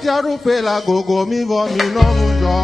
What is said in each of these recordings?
fiaɖuƒe le agogo mi vɔ mi nɔnu dzɔ.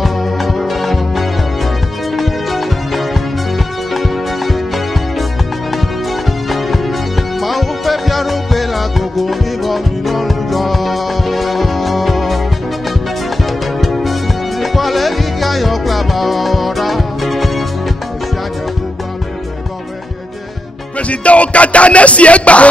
Mawu ƒe fiaɖuƒe le agogo mi vɔ mi nɔnu dzɔ.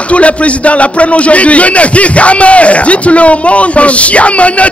Que tous les présidents l'apprennent aujourd'hui. Dites ne hihame. Dites-le au monde.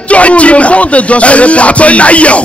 Tout le monde doit se repentir.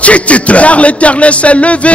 Titre. Car l'éternel s'est levé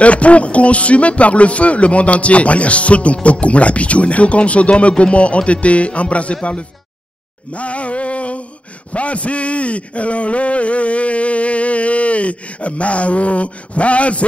et pour consumer par le feu le monde entier. Tout comme Sodome et Gomorrhe ont été embrasés par le feu. Fasi elolo e. Mao fasi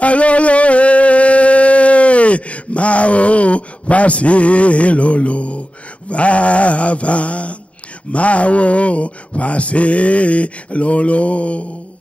elolo e. Mao fasi elolo va va. Mao fasi elolo.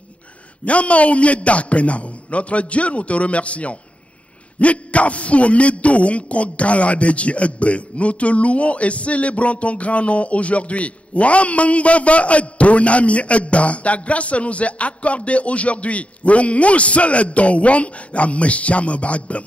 Notre Dieu, nous te remercions. Nous te louons et célébrons ton grand nom aujourd'hui. Egba. Ta grâce nous est accordée aujourd'hui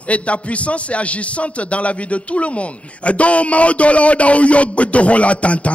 et ta puissance est agissante dans la vie de tout le monde. La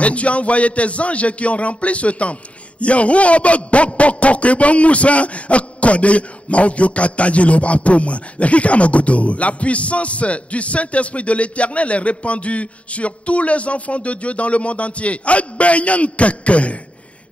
Et tu as envoyé tes anges qui ont rempli ce temple. Yehowa be gbɔgbɔ kɔkɔe be ŋusẽ ekɔ ɖe mawuviwo katã dzi le woƒe aƒo me le xixea me godoo. La puissance du Saint-Esprit de l'Éternel est répandue sur tous les enfants de Dieu dans le monde entier. Egbe nye ŋkeke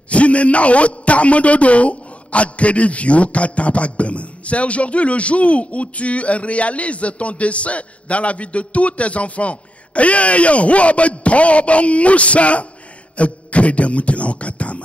si nena wo tameɖoɖo age ɖe viwo katã ƒe agbe me. C'est aujourd'hui le jour où tu réalises ton dessein dans la vie de tous tes enfants. eye ŋusẽ ege ɖe ŋutilãwo katã me.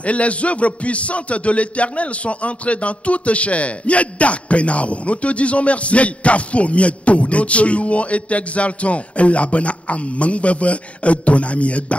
Et les œuvres puissantes de l'Éternel sont entrées dans toute chair. Nous te disons merci. Nous te louons et t'exaltons.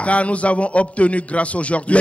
Car nous avons obtenu grâce aujourd'hui.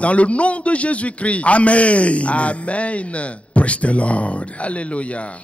Dans le nom de Jésus-Christ. Amen. Amen. Praise the Lord. Alléluia.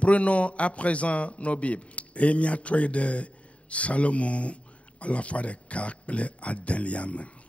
Prenons à présent nos Bibles. Eye miatrɔ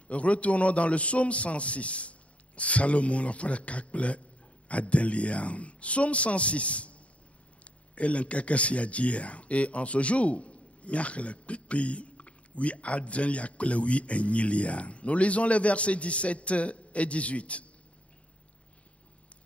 Retournons dans le psaume 106. Salomo alafa ɖeka kple adelia. Psaume 106. Ele ŋkeke sia dzia. Et en ce jour, nous lisons les versets 17 et 18.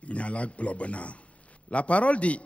nya la gblɔ bena La parole dit,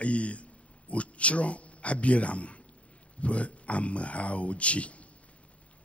eye wòtsrɔ̃ abiram ƒe amehawo dzi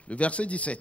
le verset 17,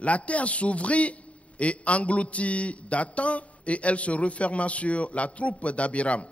la terre s'ouvrit et engloutit Dathan et elle se referma sur la troupe d'Abiram.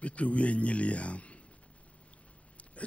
kpikpi wi enyilia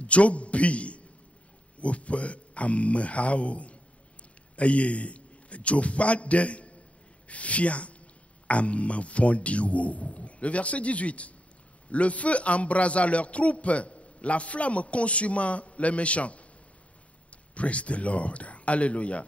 dzo bi woƒe amehawo eye dzo ƒe aɖe fia. Le verset 18, le feu embrasa leurs troupes, la flamme consuma les méchants. Praise the Lord. Alléluia.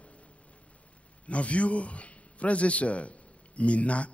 Frères et sœurs, mina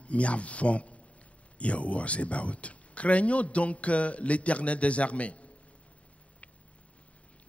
Sebaot. craignons donc euh, l'éternel des armées.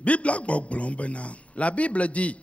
Bena La Bible dit,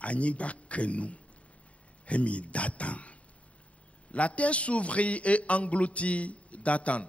anyigba ke nu hemi Datan. La terre s'ouvrit et engloutit Dathan.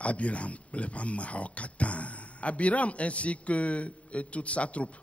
Abiram katã. Abiram ainsi que euh, toute sa troupe.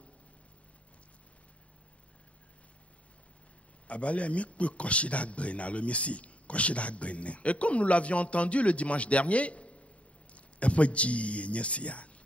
Et comme nous l'avions entendu le dimanche dernier,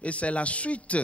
et c'est la suite,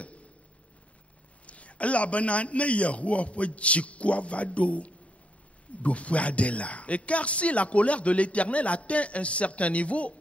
et car si la colère de l'Éternel atteint un certain niveau,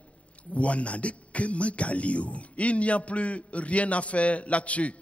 il n'y a plus rien à faire là-dessus.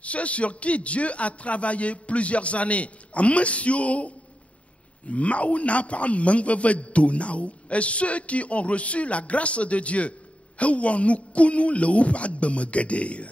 Ceux sur qui Dieu a travaillé plusieurs années. Et ceux qui ont reçu la grâce de Dieu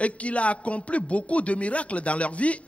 et qu'il a accompli beaucoup de miracles dans leur vie,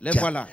les voilà,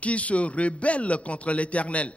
qui se rebellent contre l'Éternel.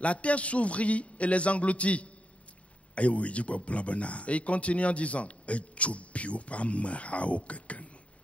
La terre s'ouvrit et les engloutit. Et il continue en disant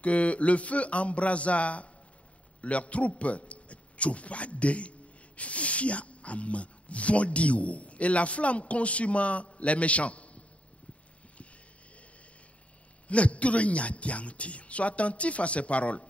que le feu embrasa leurs troupes et la flamme consuma les méchants. Sois attentif à ces paroles.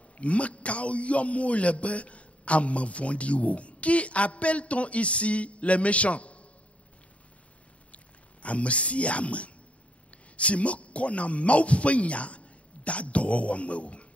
Qui appelle-t-on ici les méchants?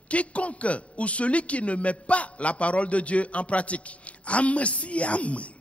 Quiconque ou celui qui ne met pas la parole de Dieu en pratique. ame sia ame si dana dze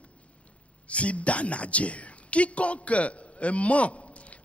Quiconque euh, ment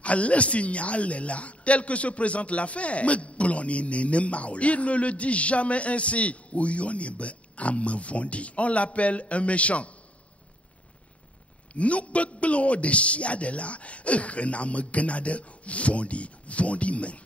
nya le la tel que se présente l'affaire, il ne le dit jamais ainsi. woyɔnɛ be ame vɔ̃ɖi On l'appelle un méchant.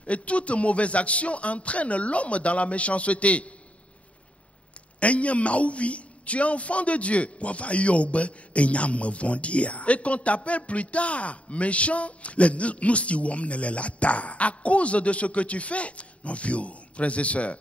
Et toute mauvaise action entraîne l'homme dans la méchanceté. Tu es enfant de Dieu. Et qu'on t'appelle plus tard méchant. À cause de ce que tu fais. Frères et sœurs,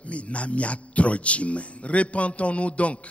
répentons-nous donc.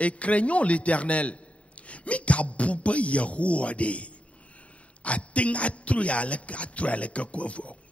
Et craignons l'Éternel.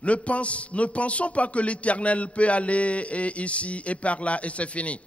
Ne, pense- ne pensons pas que l'Éternel peut aller eh, ici et par là et c'est fini.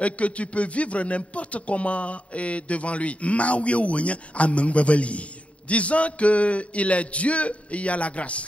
Et que tu peux vivre n'importe comment eh, devant lui. Disant qu'il est Dieu et il y a la grâce.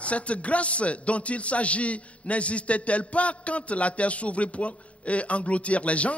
Cette grâce dont il s'agit n'existait-elle pas quand la terre s'ouvrit pour eh, engloutir les gens?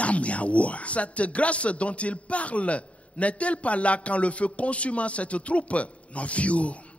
Ameawoa Cette grâce dont il parle n'est-elle pas là quand le feu consuma cette troupe?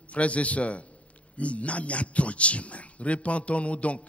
Frères et sœurs, répentons-nous donc.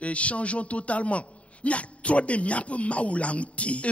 Et changeons totalement et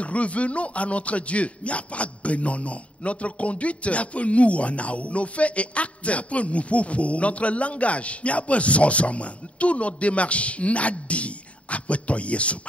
revenons à notre Dieu. Notre conduite, nos faits et actes, notre langage, toute notre démarche,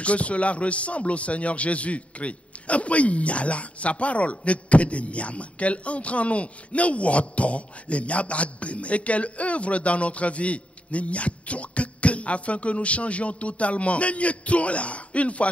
que cela ressemble au Seigneur Jésus-Christ. Sa parole, qu'elle entre en nous. Et qu'elle œuvre dans notre vie afin que nous changions totalement. Une fois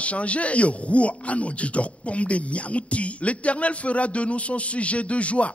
ŋuti l'Éternel fera de nous son sujet de joie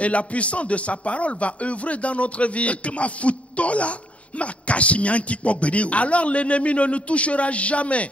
et la puissance de sa parole va œuvrer dans notre vie. Alors l'ennemi ne nous touchera jamais.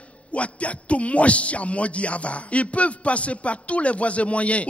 Ils peuvent passer par tous les voies et moyens.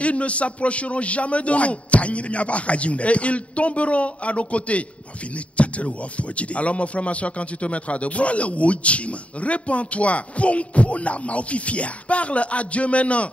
Ils ne s'approcheront jamais de nous. Et ils tomberont à nos côtés. Alors mon frère, ma soeur, quand tu te mettras debout, répands-toi. Parle à Dieu maintenant.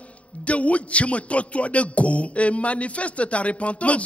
Et manifeste ta repentance.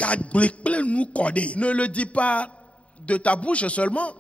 Ne le dis pas de ta bouche seulement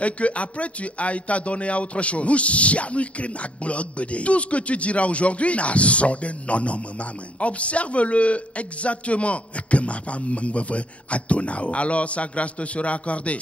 et que après tu ailles t'adonner à autre chose. Tout ce que tu diras aujourd'hui, observe-le exactement. Alors sa grâce te sera accordée.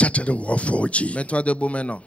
Mets-toi debout maintenant.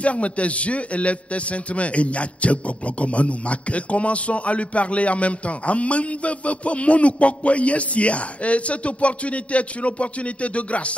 Ferme tes yeux et lève tes saintes mains. Et commençons à lui parler en même temps. Et cette opportunité est une opportunité de grâce.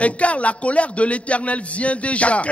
Et car la colère de l'éternel vient déjà.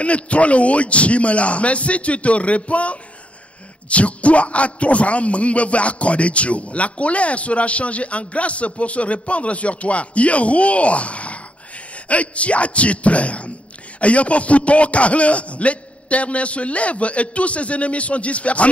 Mais si tu te répands, la colère sera changée en grâce pour se répandre sur toi. yehowa L'éternel se lève et tous ses ennemis sont dispersés.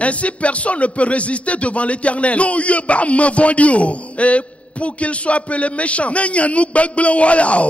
Ainsi, personne ne peut résister devant l'éternel. Et pour qu'il soit appelé méchant.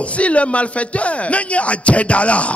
Si le malfaiteur,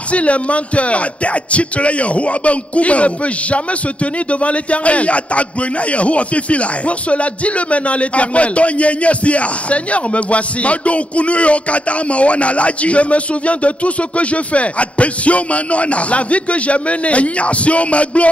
si le menteur, il ne peut jamais se tenir devant l'éternel. Pour cela, dis-le maintenant à l'éternel. Seigneur, me voici. Je me souviens de tout ce que je fais, la vie que j'ai menée,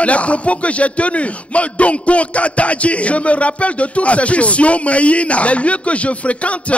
les propos que j'ai tenus. Je me rappelle de toutes ces choses. Les lieux que je fréquente,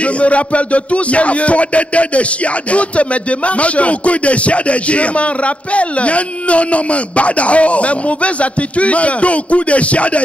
je me rappelle de tous ces lieux, toutes mes démarches. Je m'en rappelle mes mauvaises attitudes.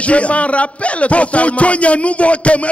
Je m'en rappelle totalement.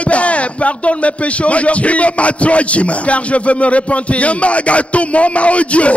Père, pardonne mes péchés aujourd'hui, car je veux me repentir. Je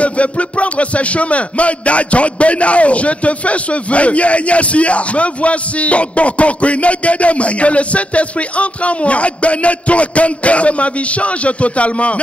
ne vais plus prendre ces chemins. Je te fais ce vœu. Me voici. Que le Saint-Esprit entre en moi et que keŋkeŋ ma vie change totalement.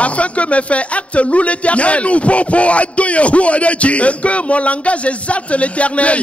Afin que mes faits louent nye l'éternel. Et que mon langage exalte l'éternel.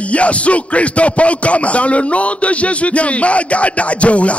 Dans le nom de Jésus-Christ,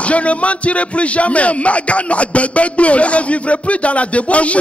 je ne mentirai plus jamais. Je ne vivrai plus dans la débauche.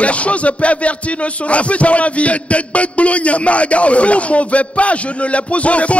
Les choses perverties ne seront plus dans ma vie. Tout mauvais pas, je ne les poserai plus.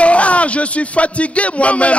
Car je suis fatigué moi-même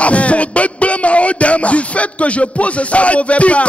du fait que je pose ces mauvais eti pas.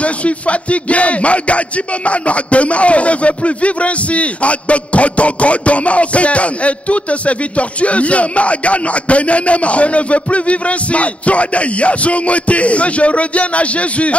Je suis fatigué. Je ne veux plus vivre ainsi. Et toutes ces vies tortueuses, je ne veux plus vivre ainsi. Que je revienne à Jésus.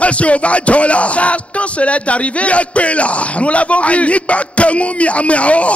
Car quand cela est arrivé, nous l'avons vu.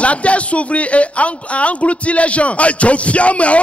La terre s'ouvrit et a englouti les gens.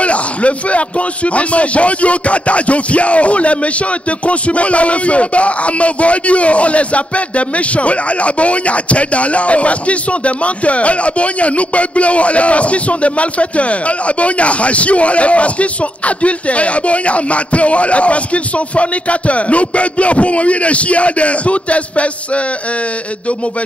la Le feu a consumé ces gens. Tous les méchants étaient consumés par le feu. On les appelle des méchants. wonye Et parce qu'ils sont des menteurs. elabe wonye Et parce qu'ils sont des malfaiteurs. Et parce qu'ils sont adultères. Et parce qu'ils sont fornicateurs. Toute espèce euh, euh, de me o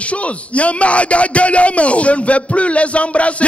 Je ne vais plus les embrasser.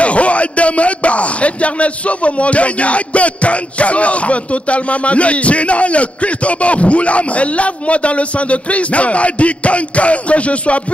Éternel, sauve-moi aujourd'hui. Sauve totalement ma vie. Et lave-moi dans le sang de Christ. Que je sois pur.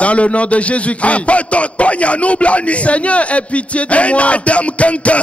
Dans le nom de Jésus-Christ. Seigneur, aie pitié de moi.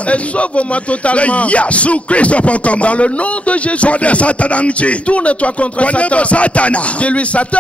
Et sauve-moi totalement. Dans le nom de Jésus-Christ. Tourne-toi contre Satan. Dis-lui, Satan.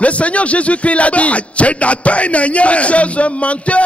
Le Seigneur Jésus-Christ l'a be dit. Tu es un menteur.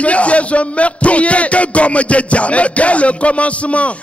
Que tu es un meurtrier. dès le commencement.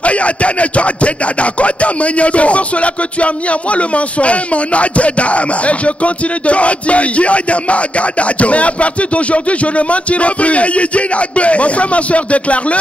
menye C'est pour cela que tu as mis à moi le mensonge. me Et je continue de mentir. Mais à partir d'aujourd'hui, je ne mentirai plus. Mon frère, ma soeur, déclare-le.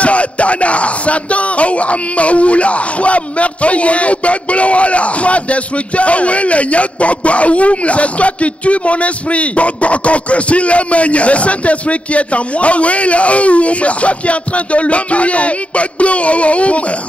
Satan, amewula toi meurtrier, nugbegblẽwɔla toi destructeur, la c'est toi qui tues mon esprit. Le Saint-Esprit qui est en moi, ewoe le ewum c'est la toi qui es en train de le tuer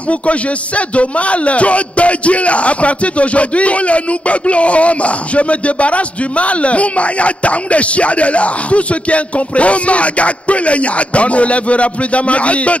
pour, que je cède au mal. gbedzi À partir d'aujourd'hui, je me débarrasse du mal. Tout ce qui est incompréhensible, on ne lèvera plus dans ma vie. Ma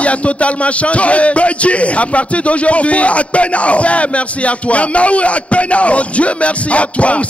vie a totalement changé. gbedzi À partir d'aujourd'hui, Père, merci à toi. Mon Dieu, merci à toi.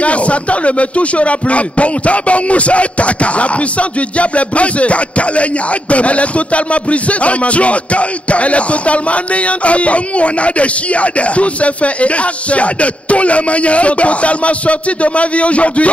Car Satan ne me touchera plus. La puissance du diable est brisée. Elle est totalement brisée dans ma vie. Elle est totalement anéantie. Tous ces faits et actes sont totalement sortis de ma vie aujourd'hui.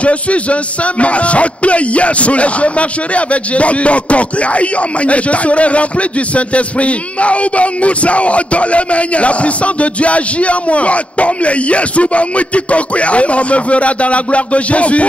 Je suis un saint maintenant. Et je marcherai avec Jésus. menye Et je serai rempli du Saint-Esprit. menye La puissance de Dieu agit en moi. Et on me me dans la gloire de Jésus.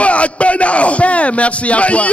Père, merci à toi.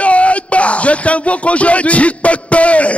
Je t'invoque aujourd'hui.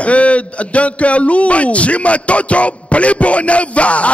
Euh, d'un cœur lourd.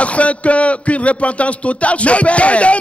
Afin que- qu'une repentance totale s'opère ɖe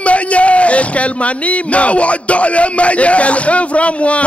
et qu'elle m'anime. Et qu'elle œuvre en moi.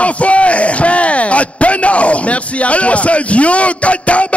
Père, Merci à toi. car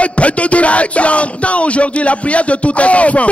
la tu entends aujourd'hui la prière de tous tes o enfants.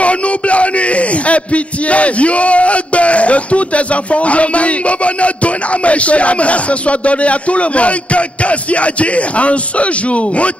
Aie pitié de tous tes enfants aujourd'hui. bɛhyia la grâce soit donnée à tout le monde. En ce jour, et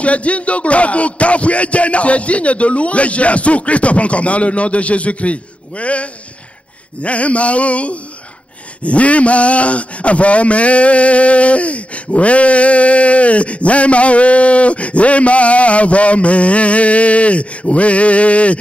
tu es digne de gloire. Tu es digne de louange. Dans le nom de Jésus-Christ. we yi ma vome we nye ma o yi ma vome we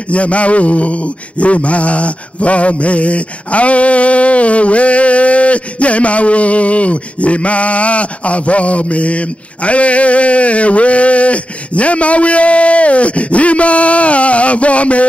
nye ma o yi ma vome ao we nye ma o yi ma vome aye we Yema we, ima nyemawe imavome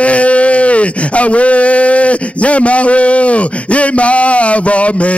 awe nyemawo imavome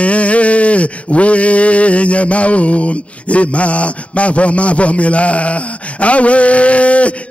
we. Nyemawo ima mavọ la, awe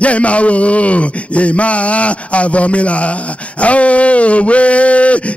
nyemawo ima avọmila awe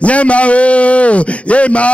nyemawo ima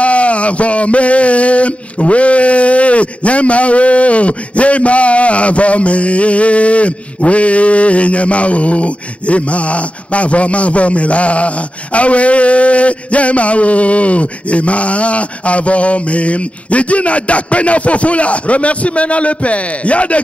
avọme we. Nyemawo ima avọme. We o we o la Remercie maintenant le Père. de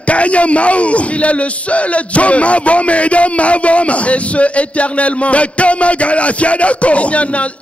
Il est le seul Dieu. ma ma ma Et ce éternellement. de ká ma galatia de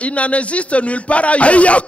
Il ko n'en existe nulle part ailleurs.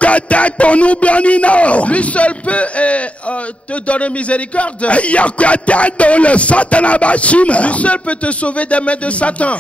o Lui seul peut euh, euh, te donner miséricorde. le satana Lui seul peut te sauver des mains de Satan.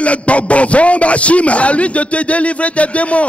le Et à lui de te délivrer des démons.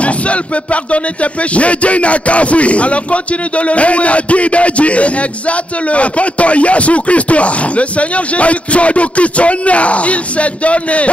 Lui seul peut pardonner tes péchés. Alors continue de le louer. Et exalte-le. Le Seigneur Jésus-Christ, il s'est donné.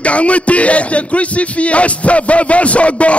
gàngúti Il a été crucifié.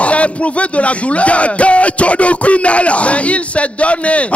Il a éprouvé de la douleur. Mais il s'est donné.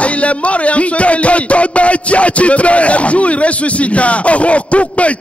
La Et il est mort et enseveli. Le troisième jour, il ressuscita.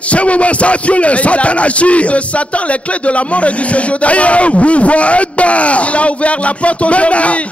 sẹ́wọ́n sáfì Et il a de Satan les clés de la mort et du séjour morts. wùwọ́ ẹgbà Il a ouvert la porte aujourd'hui.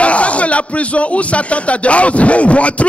Afin que la prison où Satan t'a déposé, àwùwọ́ tó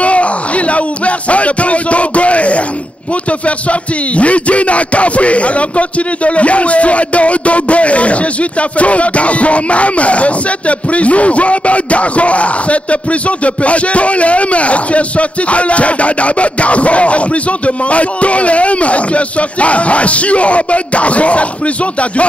il a ouvert cette prison pour te faire sortir. Alors continue de le louer. Quand Jésus t'a fait sortir de cette prison, cette prison de péché, et tu es sorti de là. Cette prison de mensonge, et tu es sorti de là. Cette prison d'adultère,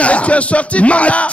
et tu es sorti de là.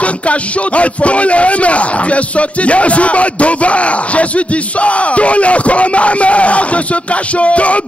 Ce cachot de Atolema. fornication, tu es sorti de là? Jésus dit sors, sors de ce cachot, sors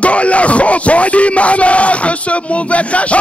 de ce mauvais cachot.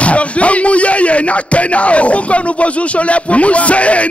Aujourd'hui. Pour que nous vous soleil pour toi, et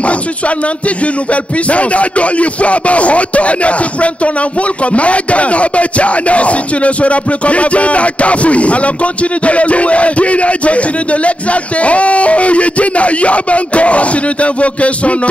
que tu sois nanti d'une nouvelle puissance, et que tu prennes ton envol comme Et si tu ne seras plus comme avant, alors continue de le louer, continue de l'exalter, Oh, yidi na yabanko. continue d'invoquer son nom.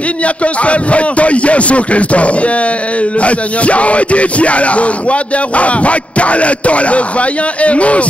Il n'y a qu'un seul nom, Kristo. qui est le Seigneur, le roi des rois, le vaillant héros,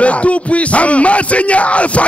le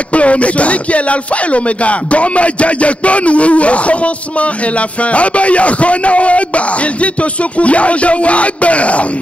kple omega. celui qui est l'alpha et l'oméga, le commencement et la fin. Yakona wegba. Il dit te secourir aujourd'hui,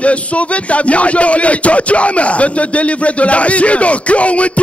de sauver ta vie aujourd'hui, de te délivrer de la vie.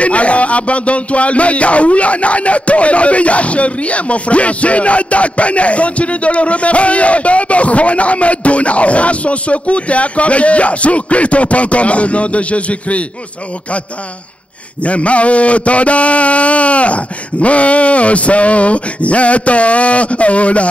Alors abandonne-toi à lui. Et ne cache rien, mon frère. Continue de le remercier. o. son secours t'est accordé. Le Yesu Kristo Dans nye mawo tɔ da ŋo sɔn nye tɔ o la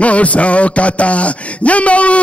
ŋo sɔn ka taa nye mawo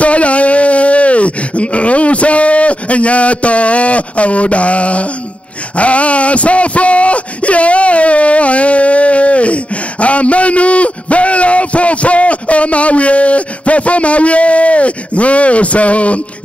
tɔ la ye ŋo sɔn nye tɔ o la asafo yee amenu vela fofo omawie fofo mawie ŋoso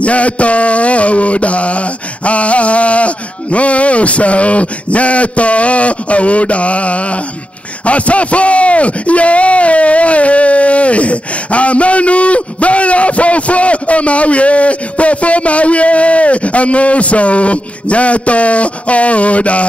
nyetɔwo da aa ŋoso nyetɔwo da asafo! Yee amenu bẹ́ẹ̀ fòfó ọmọwé fòfó ọmọwé ẹ̀ńgọ́sọ nyẹ́tọ́ ọ̀ọ́dà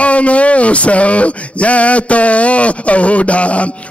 ẹ̀ńgọ́sọ nyẹ́tọ́ ọ̀ọ́dà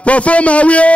fòfó ọmọwé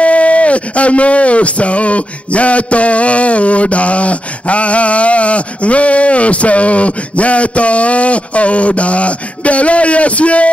ẹ̀ńgọ́sọ nyẹ́tọ́ ọ̀ọ́dà ẹ̀ńgọ́sọ nyẹ́tọ́ ọ̀ọ́dà dẹ̀lẹ́ yẹ fie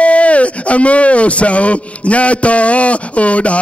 ẹ̀ńgọ́sọ. Musa o oda, ụda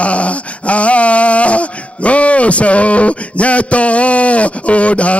a. Musa o nyetọ ụda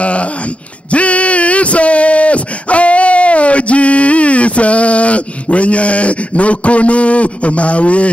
Jesus oh Jesus. Wenye n'okunu mawe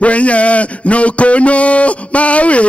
wenye n'okunu mawe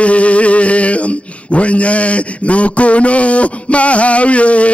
when you no kono my way, when you no kono my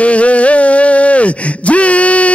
way,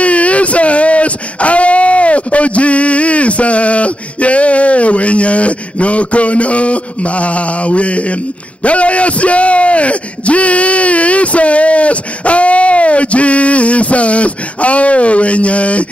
Jesus, oh, oh Jesus, yeah, when you no kono my way. Yes, yeah, Jesus, oh Jesus, oh when you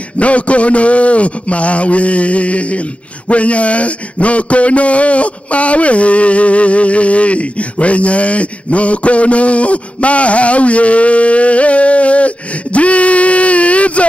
no kono my way, when you no kono my way, when you no kono my way, Jesus,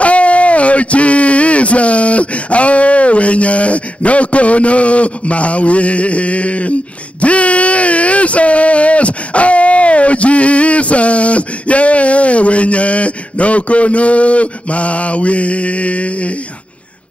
oh Jesus, oh when you no kono my way. Jesus, oh Jesus, yeah, when you no kono my way.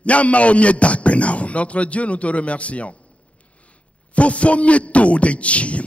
Nyama o mie dakpe na o. Notre Dieu, nous te remercions. Fofo mie to de chi.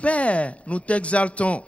Père, nous t'exaltons.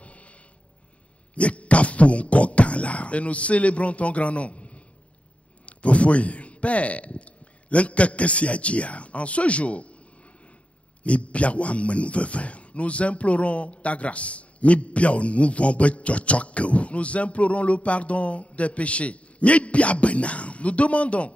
Et nous célébrons ton grand nom. Père, en ce jour, nous implorons ta grâce. Nous implorons le pardon des péchés. Nous demandons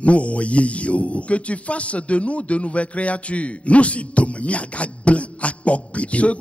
Que tu fasses de nous de nouvelles créatures. Ce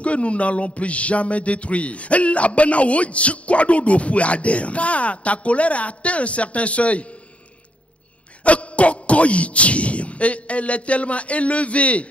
que nous n'allons plus jamais détruire. ɖoƒe aɖe Car ta colère a atteint un certain seuil. Et elle est tellement élevée.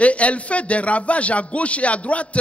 Et elle fait des ravages à gauche et à droite.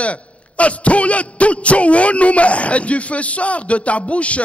Et du feu sort de ta bouche. Et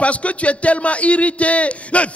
parce que tu es tellement irrité à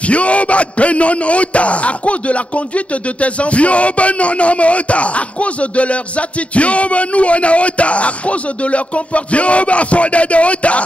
cause de la conduite de tes enfants, à cause de leurs attitudes, à cause de leur comportement, à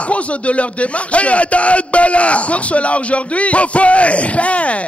cause de leur démarche. Pour cela, aujourd'hui, Père,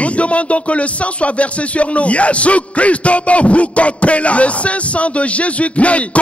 nous demandons que le sang soit versé sur nous. yesu kristo Le saint sang de Jésus-Christ.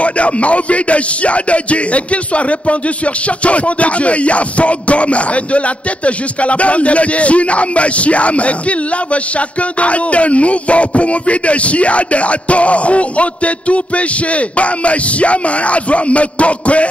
Et qu'il soit répandu sur chaque enfant de Dieu. Et de la tête jusqu'à la plante des pieds. Et qu'il lave chacun de nous pour ôter tout péché.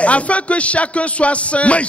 Afin que chacun soit saint. Et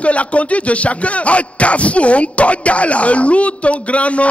que la conduite de chacun loue ton grand nom.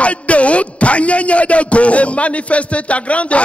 Et go manifester ta grandeur.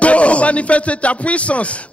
go manifester ta puissance.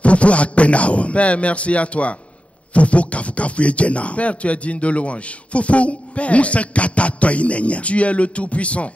Père, merci à toi. Père, tu es digne de louange. Père. Tu es le Tout-Puissant.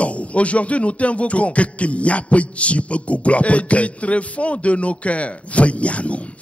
o Aujourd'hui, nous t'invoquons et du tréfonds de nos cœurs.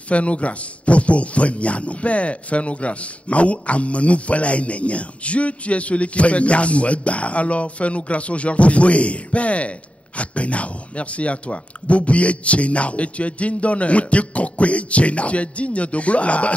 Fais-nous grâce. Père, fais-nous grâce. nenye Dieu, tu es celui qui fait grâce. egba Alors, fais-nous grâce aujourd'hui. Père, merci à toi. Et tu es digne d'honneur. Tu es digne de gloire.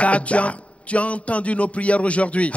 Car tu as, tu as entendu nos prières aujourd'hui.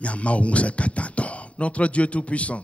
ŋusẽ katatɔ Notre Dieu Tout-Puissant,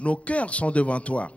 nos cœurs sont devant toi.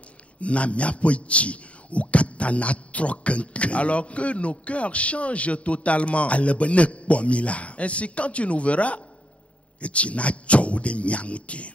Alors que nos cœurs changent totalement. ale be ne kpɔ mi la Ainsi, quand tu nous verras,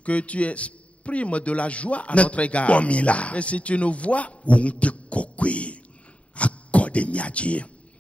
que tu exprimes de la joie à notre égard. Et si tu nous vois,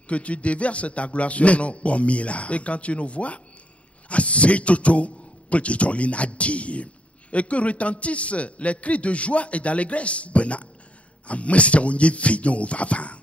que tu déverses ta gloire sur nous. Et quand tu nous vois, et que retentissent les cris de joie et d'allégresse,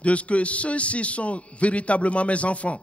de ce que ceux-ci sont véritablement mes enfants.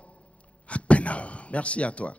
Merci à toi.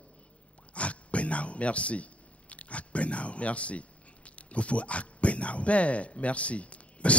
Merci. Merci. Père, merci. De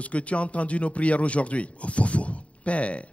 ce que tu as entendu nos prières aujourd'hui. o fofo Père,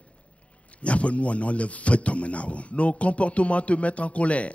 nos comportements te mettent en colère.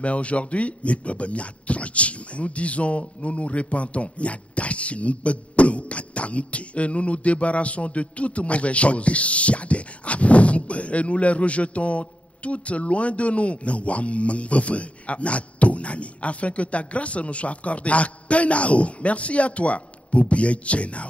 Mais aujourd'hui, míegblɔ be míatrɔ dzi me nous disons, nous nous katã ŋuti et nous nous débarrassons de toute mauvaise atsɔ chose ɖe sia ɖe aƒu gbe et nous les rejetons toutes loin de nous Ah. afin que ta grâce nous soit accordée. Merci à toi.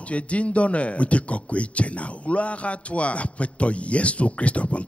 Tu es digne d'honneur. Gloire à toi.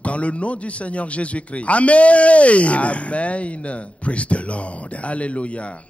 Dans le nom du Seigneur Jésus-Christ. amen Amen. praise the lord Alléluia.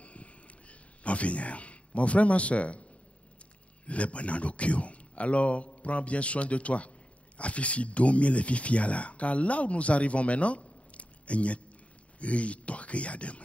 Mon frère, ma soeur, alors prends bien soin de toi. Car là où nous arrivons maintenant,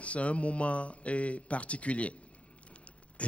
c'est un moment eh, particulier. Et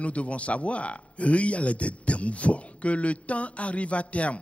nous devons savoir que le temps arrive à terme.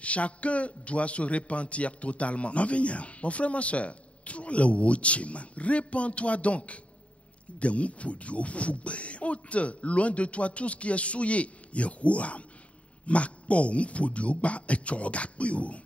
Chacun doit se repentir totalement. Mon frère, ma soeur, répands-toi donc. Ôte loin de toi tout ce qui est souillé.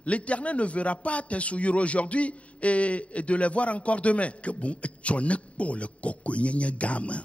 L'Éternel ne verra pas tes souillures aujourd'hui et, et de les voir encore demain,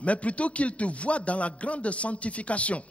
mais plutôt qu'il te voit dans la grande sanctification.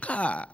Car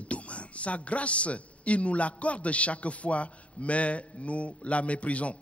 dome sa grâce, il nous l'accorde chaque fois, mais nous la méprisons.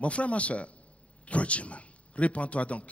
Mon frère, ma soeur, répands-toi donc.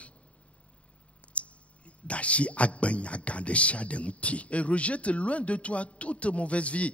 Et rejette loin de toi toute mauvaise vie.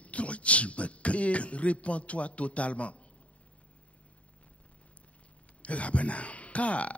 Et répands-toi totalement. Car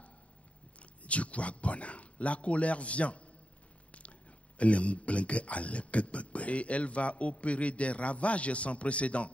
la colère vient ele ŋu gblẽ ge aleke gbegbe et elle va opérer des ravages sans précédent.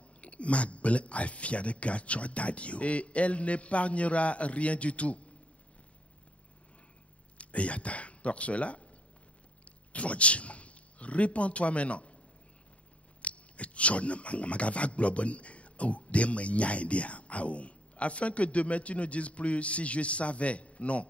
Et elle n'épargnera rien du tout. Pour cela, répands-toi maintenant. Afin que demain tu ne dises plus si je savais. Non.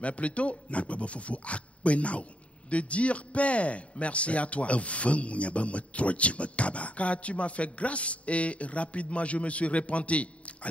Mais plutôt de dire Père, merci à toi. Car tu m'as fait grâce et rapidement je me suis repenti. o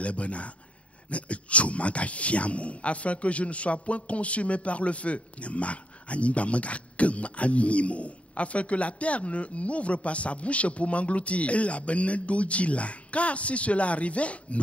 Afin que je ne sois point consumé par le feu. Afin que la terre ne n'ouvre pas sa bouche pour m'engloutir. la Car si cela arrivait, il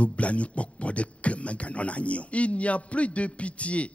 n'y a plus de pitié.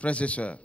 Frères et sœurs,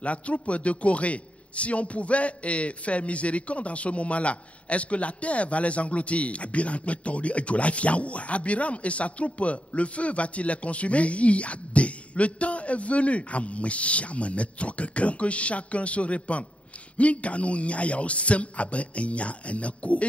la troupe de Corée, si on pouvait eh, faire miséricorde dans ce moment-là, est-ce que la terre va les engloutir? Abiram et sa troupe, le feu va-t-il les consumer? Le temps est venu trɔ pour que chacun se répande. Et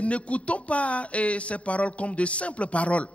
n'écoutons pas eh, ces paroles comme de simples paroles,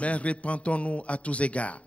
mais répentons-nous à tous égards.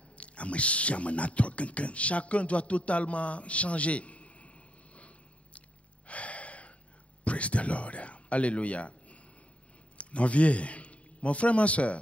Chacun doit totalement changer. praise the lord. Alléluia. Mon frère, ma soeur,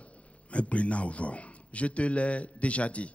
je te l'ai déjà dit.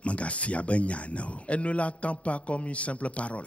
Elle ne l'attend pas comme une simple parole.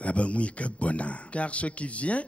Car ce qui vient,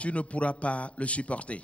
tu ne pourras pas le supporter.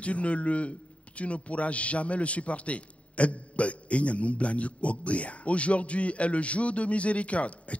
Tu ne, le, tu ne pourras jamais le supporter. Nublanuikpɔgbea Aujourd'hui est le jour de miséricorde. o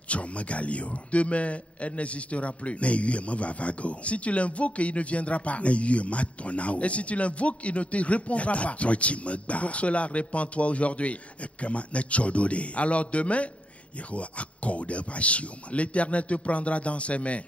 Demain, elle n'existera plus. Si tu l'invoques, il ne viendra pas. Et si tu l'invoques, il ne te répondra pas. Pour cela, répands-toi aujourd'hui. ɖe Alors demain, l'Éternel te prendra dans ses mains.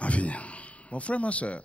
nɔvinye Mon frère, ma soeur, le to ɖe nyatiawo ŋuti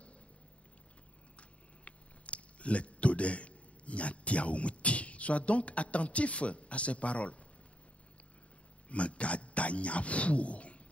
sois donc attentif à ces paroles.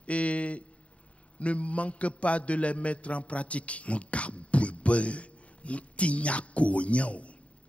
Et ne manque pas de les mettre en pratique.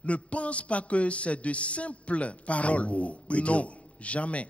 Ne pense pas que c'est de simples paroles. Non, jamais.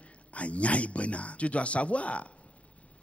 Tu dois savoir, mawu le xlɔ̃ wò egbe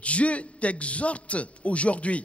Dieu t'exhorte aujourd'hui.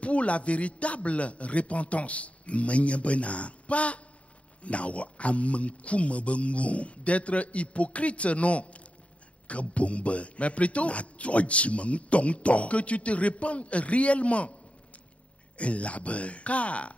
Pour la véritable repentance. Pas d'être hypocrite, non. Mais plutôt que tu te répandes réellement. Car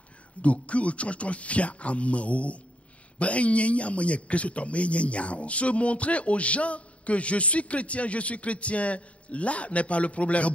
se montrer aux gens que je suis chrétien, je suis chrétien, là n'est pas le problème.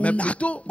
Mais plutôt-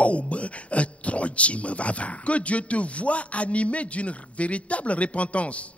vava Que Dieu te voit animé d'une véritable repentance.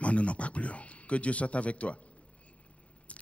kpakple o Que Dieu soit avec toi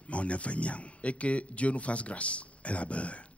miawo et que Dieu nous fasse grâce.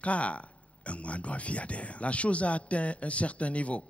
Car aɖe la chose a atteint un certain niveau.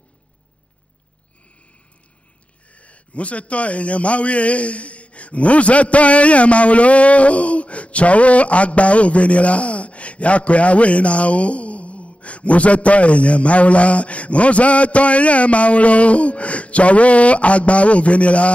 Ŋusẽtɔ enye mawu ye ŋusẽtɔ enye mawu lo. Tsɔwo agbawo vɛ nɛ la yakɔe awoe na ŋusẽtɔ enye mawu la ŋusẽtɔ enye mawu lo tsɔwo agbawo vɛ nɛ la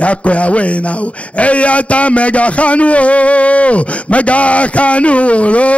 yakɔe awoe na wo eya ta mɛgaxa nu o. Mɛgaxa nu o lo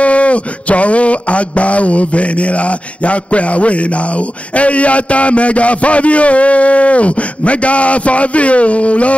tsɔwo agbawo vɛ nɛ la yakɔe awoe na wo eya ta mɛgafavi o. Mɛgafavi o lo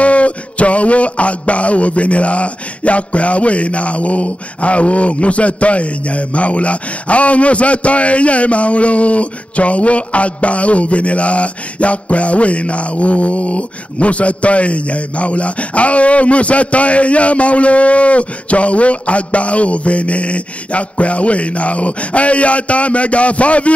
tsɔwo agbawo vɛ nɛ la yakɔe awoe na wo awo ŋusẽtɔ enye mawu la awo ŋusẽtɔ enye mawu lo tsɔwo agbawo vɛ nɛ la yakɔe awoe na wo ŋusẽtɔ enye mawu la. Awo ŋusẽtɔ enye mawu lo. Tsɔwo agbawo vɛ nɛ yakɔe awoe na wo eya ta mɛgafavi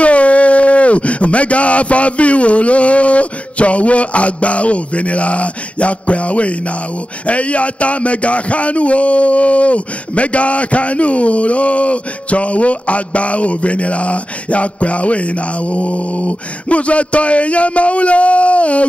o. Mɛgafavi o lo tsɔwo agbawo vɛ nɛ la yakɔe awoe na wo eya ta mɛgaxanu o mɛgaxanu o lo tsɔwo agbawo vɛ nɛ la yakɔe awoe na wo ŋusẽtɔ enye mawu lo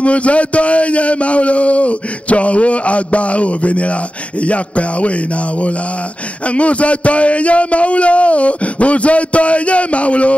ŋusẽtɔ enye mawu lo tsɔwo agbawo vɛ nɛ la. Yakɔe awoe na wo la ŋusẽtɔ enye mawu lo ŋusẽtɔ enye mawu lo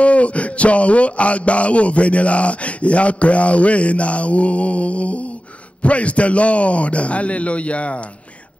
tsɔwo agbawo vɛ nɛ la yakɔe awoe na wo praise the lord. Alléluia.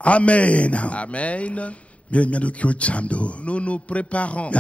amen. Amen. Nous nous préparons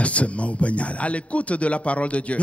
à l'écoute de la parole de Dieu.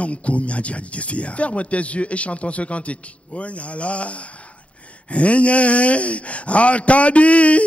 Ferme tes yeux et chantons ce cantique. enye akadi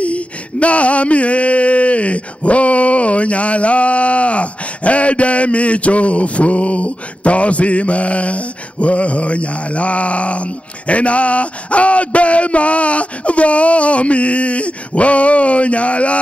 mi tsofo tɔsi me wonya la ena agbema vɔ mi wonya la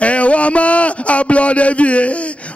ewama ablɔdevi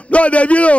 blɔdevi lo.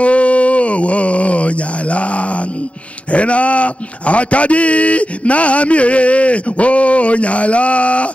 Wonya la ena akadi na mie wonyala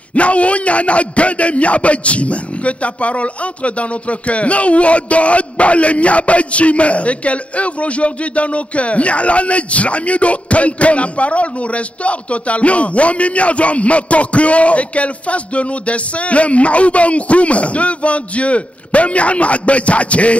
Que ta parole entre dans notre cœur. Et qu'elle œuvre aujourd'hui dans nos cœurs. ɖo Que la parole nous restaure totalement. Et qu'elle fasse de nous des saints devant Dieu.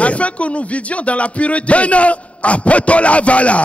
Afin que nous vivions dans la pureté.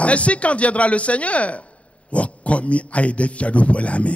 Ainsi quand viendra le Seigneur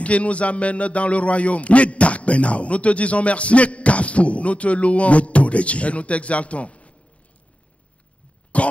qui nous amène dans le royaume. Nous te disons merci. Nous te louons et nous t'exaltons. Et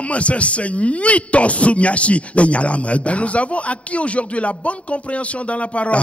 nous avons acquis aujourd'hui la bonne compréhension dans la parole.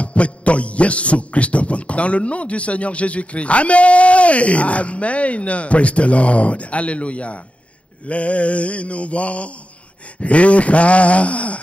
Dans le nom du Seigneur Jésus-Christ. amen Amen. praise the lord. Alléluia. le inuvɔ xixa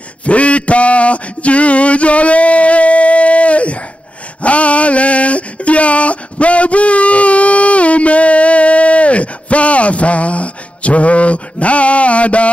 me fika dzudzɔle ale via ƒe bu me fafa chonada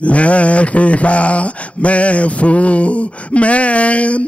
lẹ́kìká mẹ́fò mẹ́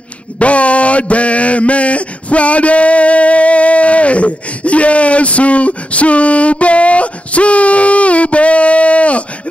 gbọ́dẹ̀ mẹ́ fúadé Yéṣu ṣubọ̀ ṣubọ̀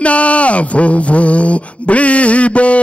náà fòfò bíbọ̀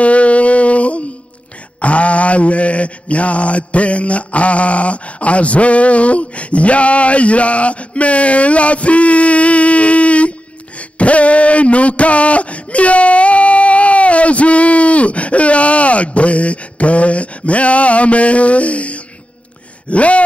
ale miateng a azo yaira melafi kenuka miazu lagbe ke miame le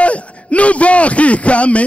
nouveau kikame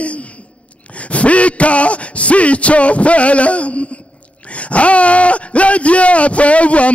fika si chofele ah la vie peut voir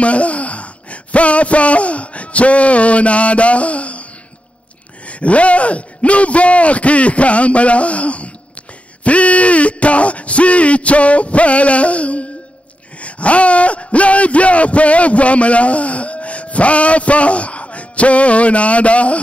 Fafa Chonada. Le nouveau qui cambala. Fika si chofele. Ah, le vieux peu voilà. Fafa Chonada.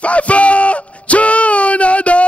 Fafa Chonada.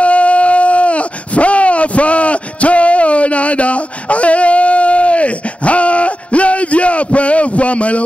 Fafa Chonada. Hey, ah, le vieux peu voilà.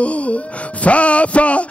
Fafa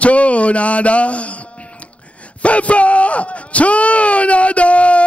Chonada. Fafa Chonada.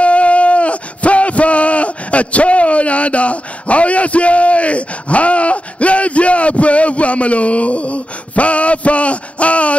Amelo. Fafa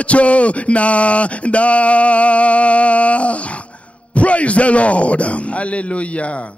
Chonada. Praise the Lord. Alléluia.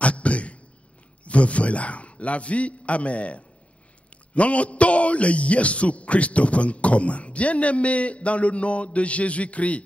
Après, voilà. La vie amère. Bien-aimé dans le nom de Jésus-Christ.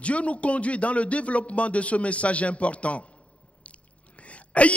Dieu nous conduit dans le développement de ce message important. Et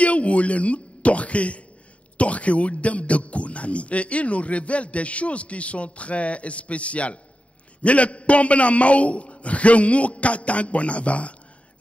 il nous révèle des choses qui sont très spéciales.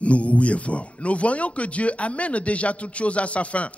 Nous voyons que Dieu amène déjà toutes choses à sa fin.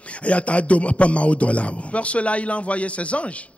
Pour cela, il a envoyé ses anges.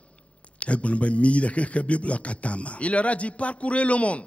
Il leur a dit parcourez le monde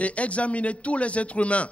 et examinez tous les êtres humains.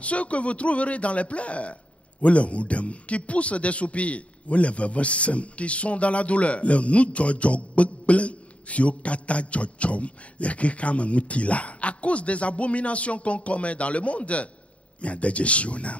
Ceux que vous trouverez dans les pleurs, qui poussent des soupirs, qui sont dans la douleur. À cause des abominations qu'on commet dans le monde,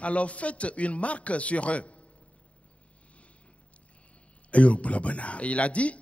alors faites une marque sur eux. Et il a dit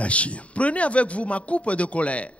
asi Prenez avec vous ma coupe de colère.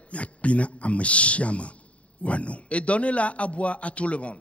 Et donnez-la à boire à tout le monde.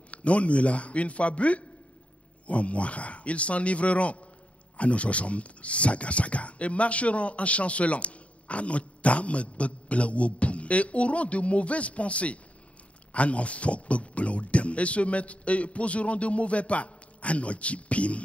Une fois bu, ils s'enivreront et marcheront en chancelant. Wo bum et auront de mauvaises pensées. Et se et poseront de mauvais pas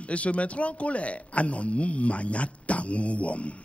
et se mettront en colère.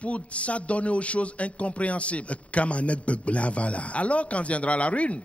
Pour s'adonner aux choses incompréhensibles. Alors quand viendra la ruine,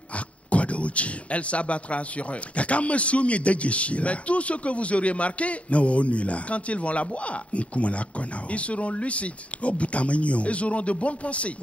elle s'abattra sur eux. Mais tout ce que vous auriez marqué, quand ils vont la boire, ils seront lucides. Ils auront de bonnes pensées.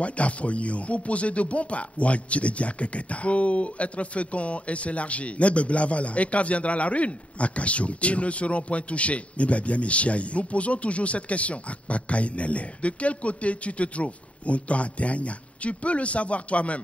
Pour poser de bons pas, pour être féconds et s'élargir. Et quand viendra la ŋuti ils ne seront point touchés. Nous posons toujours cette question. De quel côté tu te trouves? Anya Tu peux le savoir toi-même,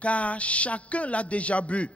car chacun l'a déjà bu.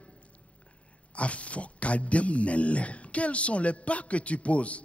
Quels sont les pas que tu poses?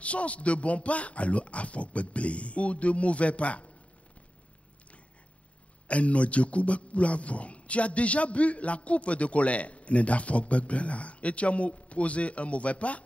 Sont-ce de bons pas? Ou de mauvais pas? Tu as déjà bu la coupe de colère. Et tu as posé un mauvais pas?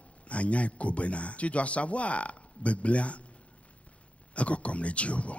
Tu dois savoir gbegblẽa ekɔkɔm ɖe dziwò vɔ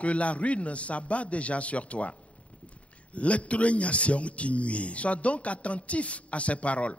que la ruine s'abat déjà sur toi. Sois donc attentif à ces paroles.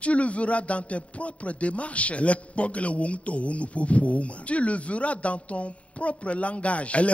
Tu le verras dans tes propres démarches. Tu le verras dans ton propre langage. Et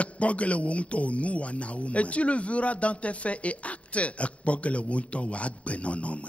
tu le verras dans tes faits et actes.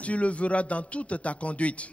Tu le verras dans toute ta conduite.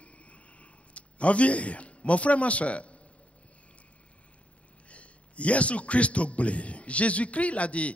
Mon frère, ma soeur, Jésus-Christ l'a dit.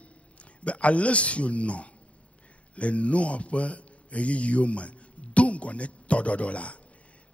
wònɔ le noa ƒe ɣeyiɣiwo me do ŋgɔ ne tɔɖɔɖɔ la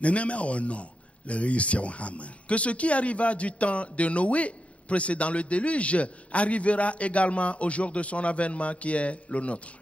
nenema wònɔ le ɣeyiɣi siawo hã me que ce qui arriva du temps de Noé, précédant le déluge, arrivera également au jour de son avènement qui est le nôtre.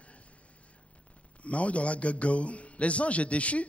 Les anges déchus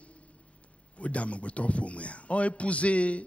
ont épousé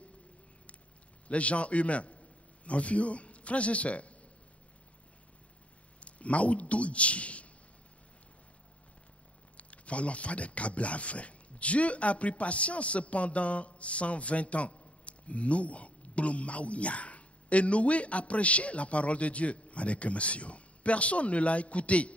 les gens humains. Frères et sœurs, Dieu a pris patience pendant 120 ans. Et Noé a prêché la parole de Dieu. Personne ne l'a écouté.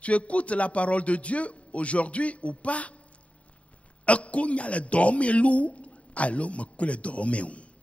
Tu écoutes la parole de Dieu aujourd'hui ou pas?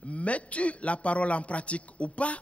Mets-tu la parole en pratique ou pas?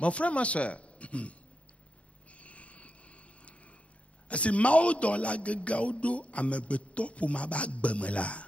Mon frère, ma soeur,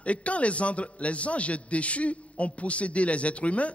et quand les anges, les anges déchus ont possédé les êtres humains,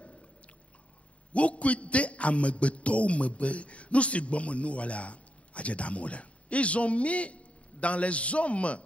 wokui de amegbetɔwo me be nu si gbɔme nuwɔ la adze dam wole ils ont mis dans les hommes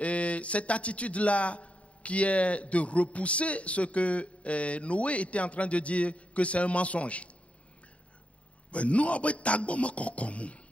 euh, cette attitude-là qui est de repousser ce que euh, Noé était en train de dire que c'est un mensonge.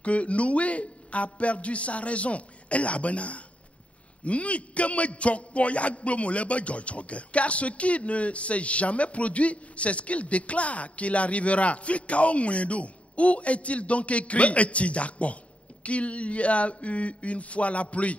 Que Noé a perdu sa raison. Car ce qui ne s'est jamais produit, c'est ce qu'il déclare qu'il arrivera. Où est-il donc écrit? Qu'il y a eu une fois la pluie.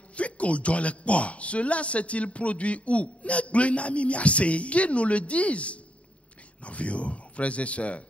Cela s'est-il produit où? Qu'ils nous le disent, frères et sœurs.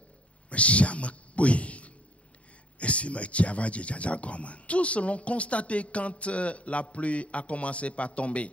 Tous l'ont constaté quand euh, la pluie a commencé par tomber.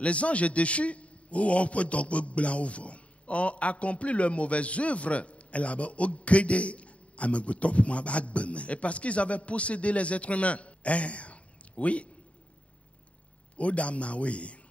Les anges déchus. Ont accompli leurs mauvaises œuvres et parce qu'ils avaient possédé les êtres humains. ɛ Oui,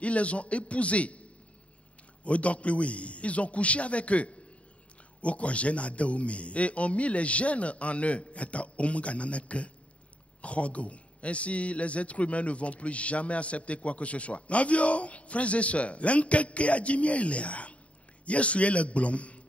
ils les ont épousés, ils ont couché avec eux wokɔ zena de wo mee et ont mis les gènes en eux. Ainsi, les êtres humains ne vont plus jamais accepter quoi que ce soit. Frères et sœurs,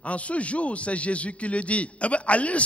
en ce jour, c'est Jésus qui le dit. le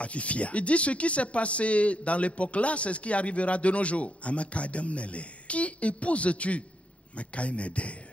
afifia Il dit ce qui s'est passé dans l'époque là, c'est ce qui arrivera de nos jours. le Qui épouses-tu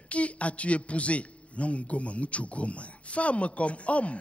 Qui as-tu épousé? Nyɔnu gome ŋutsu gome Femme comme homme,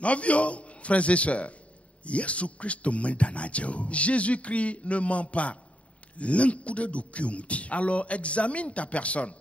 nɔviwo frères et sœurs. Jésus-Christ ne ment pas. Alors examine ta personne,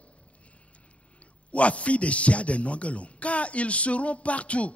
car ils seront partout.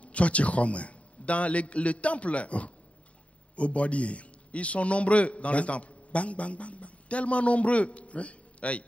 Dans le temple, o wobɔ ɖi ye ils sont nombreux dans le temple. gbang gbang Tellement nombreux. Oui. Hey.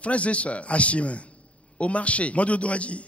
Frères et sœurs, au marché,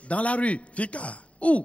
dans la rue, où?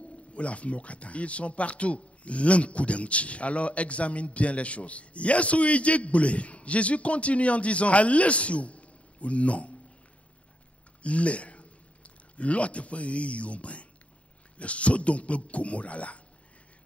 Ils sont partout. Alors examine bien les choses. Jésus continue en disant,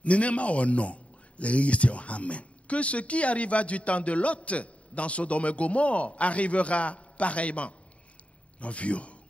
me que ce qui arriva du temps de Lot dans Sodome et Gomorre arrivera pareillement.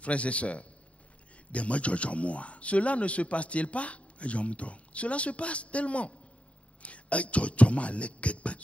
Frères et sœurs, cela ne se passe-t-il pas? Cela se passe tellement.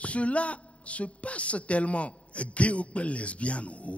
Cela se passe tellement.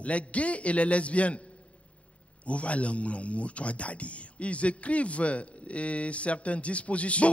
Les gays et les lesbiennes, ils écrivent euh, certaines dispositions.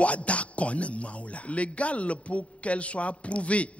Légales pour qu'elles soient approuvées.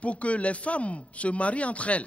Pour que les femmes se marient entre elles,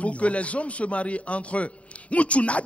pour que les hommes se marient entre eux, la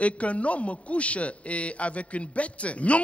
et qu'un homme couche et avec une bête, la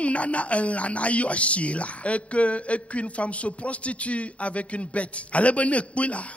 et qu'une femme se prostitue avec une bête.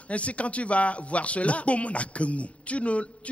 Ainsi, quand tu vas voir cela, tu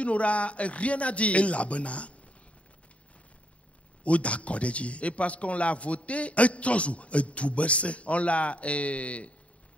n'auras rien à dire. dzi Et parce qu'on l'a voté, on l'a euh,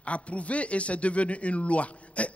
approuvé et c'est devenu une loi.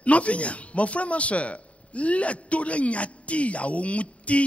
Nɔvinya Mon frère, ma soeur,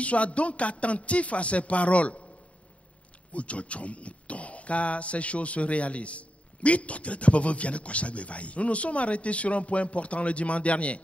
sois donc attentif à ces paroles, car ces choses se réalisent. Nous nous sommes arrêtés sur un point important le dimanche dernier.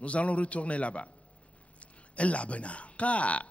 Nous allons retourner là-bas. elabena Car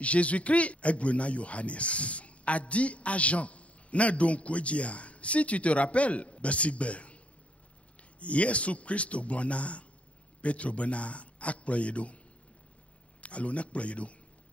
Jésus-Christ yohanes a dit à Jean, si tu te rappelles,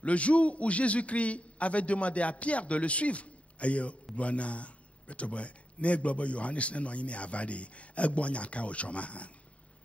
le jour où Jésus-Christ avait demandé à Pierre de le suivre,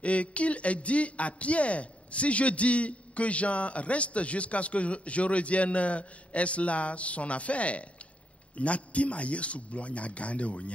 et qu'il ait dit à Pierre, si je dis que Jean reste jusqu'à ce que je, je revienne, est-ce là son affaire?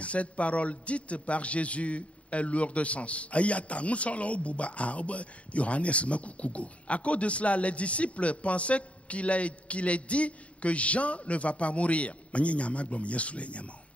Cette parole dite par Jésus est lourde de sens. eya ta nusrɔ̃lawo bu ba a wobe yohanes mekuku go À cause de cela, les disciples pensaient qu'il qu'il ait dit que Jean ne va pas mourir.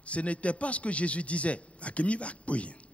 Ce n'était pas ce que Jésus disait.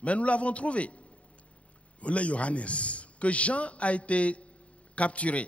Mais nous l'avons trouvé, que Jean a été capturé.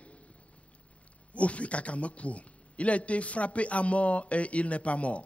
Il a été frappé à mort et il n'est pas mort.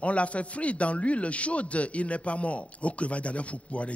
On, l'a fait frire dans l'huile chaude, il n'est pas mort.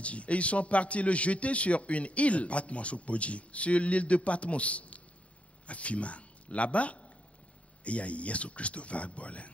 dzi Et ils sont partis le jeter sur une île, sur l'île de Patmos. Là-bas,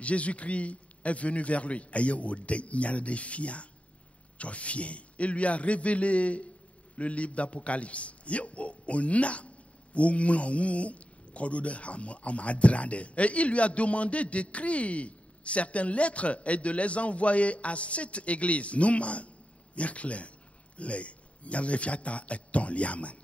Jésus-Christ est venu vers lui. Il lui a révélé le livre d'Apocalypse. Et il lui a demandé d'écrire certaines lettres et de les envoyer à cette église.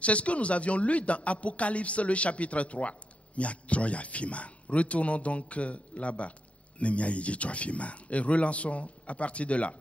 C'est ce que nous avions lu dans Apocalypse le chapitre 3. míatrɔ yi afi ma Retournons donc euh, là-bas et relançons à partir de là.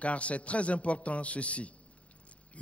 Car c'est très important ceci.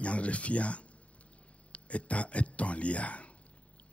nya ɖe ɖe fia eta etɔ̃lia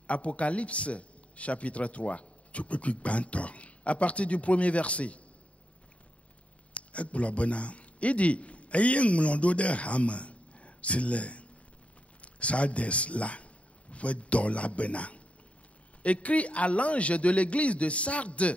Apocalypse chapitre 3. tso kpekpe gbãtɔ À partir du premier verset, il dit, écrit à l'ange de l'église de Sardes,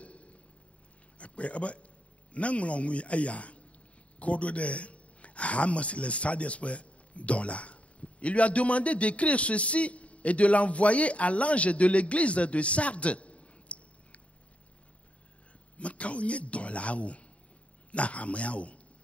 il lui a demandé d'écrire ceci et de l'envoyer à l'ange de l'église de Sardes.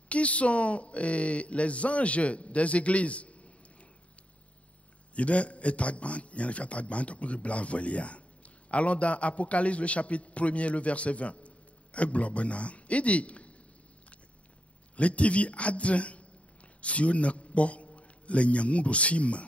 Qui sont euh, les anges des églises? Avelia Allons dans Apocalypse le chapitre 1er, le verset 20. egblɔ bena Il dit, ɣletivi adre siwo nekpɔ le nye ŋuɖusi me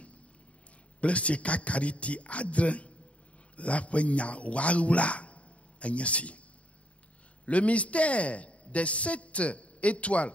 kple sikakaɖiti adre la ƒe nya woaɣla enye si le mystère des sept étoiles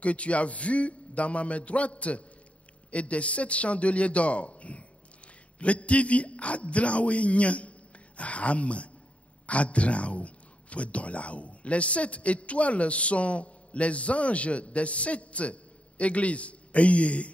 que tu as vues dans ma main droite et des sept chandeliers d'or. ɣletivi adreawoe nye hame adreawo ƒe dɔlawo Les sept étoiles sont les anges des sept églises. eye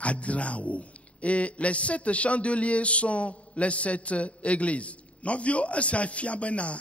adreawo Et les sept chandeliers sont les sept églises.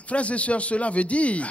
Frères et sœurs, cela veut dire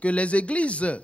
que les églises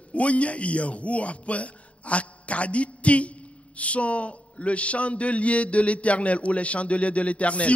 sont le chandelier de l'éternel ou les chandeliers de l'éternel.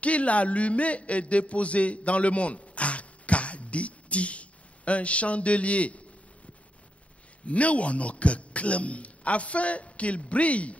Qu'il a allumé et déposé dans le monde. akaɖiti Un chandelier ne wòanɔ keklem afin qu'il brille.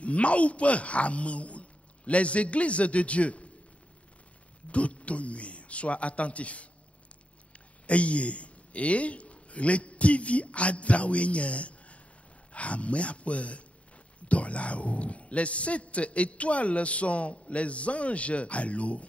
mawu ƒe hamewo Les églises de Dieu, ɖo to nyuie soient attentifs. eye. Et ɣletivi adreawoe nye hamea ƒe dɔlawo les sept étoiles sont les anges alo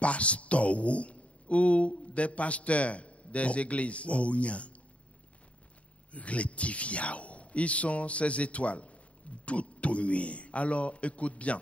pastɔwo ou des pasteurs des Oh. églises. nye ɣletiviawo Ils sont ces étoiles. Alors écoute bien.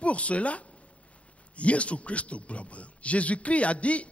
Pour cela, Jésus-Christ a dit,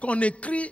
qu'on écrit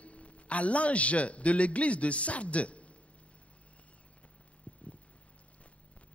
à l'ange de l'église de Sardes.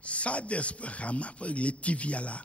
Sardes ƒe hamea ƒe ɣletivia la.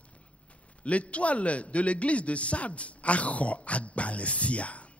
L'étoile de l'église de sia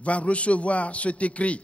va recevoir cet écrit.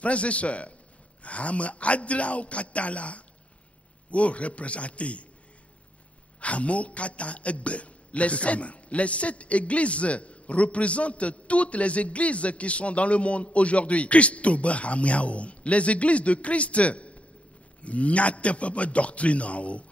Frères et sœurs, hame adreawo katã la wo représente hamewo katã egbe les sept, les sept églises représentent toutes les églises qui sont dans le monde aujourd'hui. Les églises de Christ, nyateƒe ƒe doctrineawo ƒe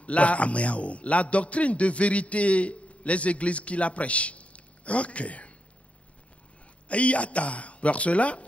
La- doctrine de vérité, les églises qui la prêchent. ok. Eya ta Pour cela,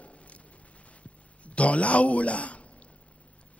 dɔlawo la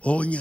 wonye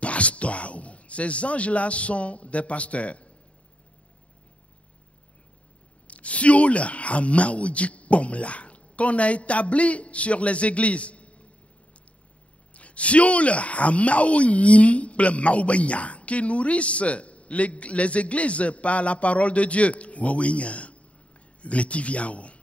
pastɔawo ces anges-là sont des pasteurs. Siwo le qu'on a établis sur les églises, siwo le hameawo nyim kple mawu be nya qui nourrissent les, les églises par la parole de Dieu.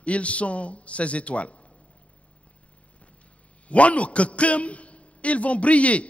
Ils sont ces étoiles. Ils vont briller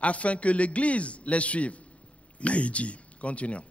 afin que l'église les suive. Continuons.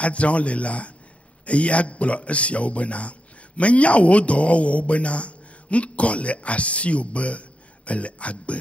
Ame si si mawu ƒe gbɔgbɔ adreawo kple ɣletivi adreawo le la eya gblɔ esiawo bena menya wò dɔwɔwɔwo bena ŋkɔ le asiwò be ele agbe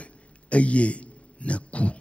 eye neku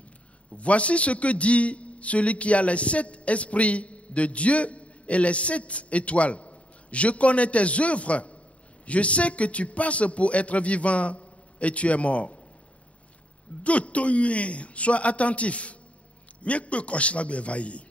Voici ce que dit celui qui a les sept esprits de Dieu et les sept étoiles. Je connais tes œuvres. Je sais que tu passes pour être vivant et tu es mort. Sois attentif. míekpe kɔsiɖagbe va yi Nous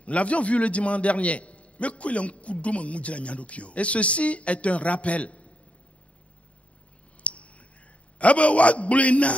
l'avions vu le dimanche dernier. Et ceci est un rappel. ebe woagblɔe na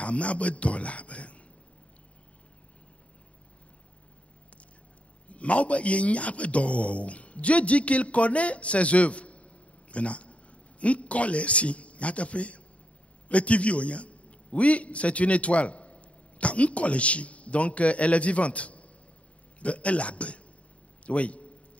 hamea be dɔla be mawu be yenya eƒe dɔwɔwɔwo Dieu dit qu'il connaît ses œuvres. wònye Oui, c'est une étoile. Donc euh, elle est vivante. be ele agbe Oui,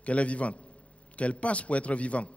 qu'elle est vivante. Qu'elle passe pour être vivante,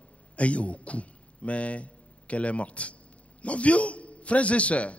mais qu'elle est morte. nɔviwo Frères et sœurs,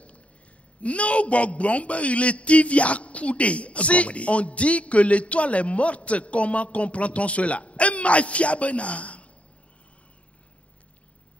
ne wo gbɔgblɔm be le tv aku ɖe si on dit que l'étoile est morte, comment comprend-on cela?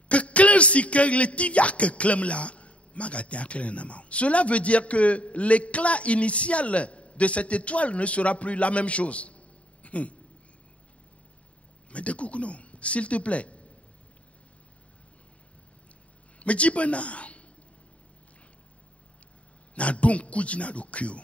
Keklẽ si tv keklẽm Cela veut dire que l'éclat initial de cette étoile ne sera plus la même chose. no S'il te plaît, ɖokuiwo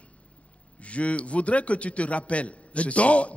je voudrais que tu te rappelles le ceci. dans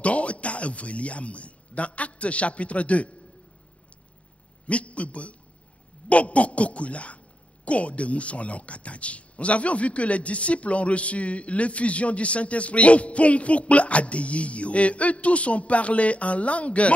Actes chapitre 2. Nous avions vu que les disciples ont reçu l'effusion du Saint-Esprit. Et eux tous ont parlé en langue.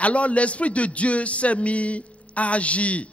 Alors l'Esprit de Dieu s'est mis à agir.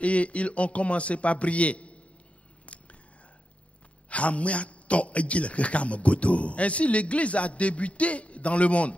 Et ils ont commencé par godoo Ainsi l'Église a débuté dans le monde.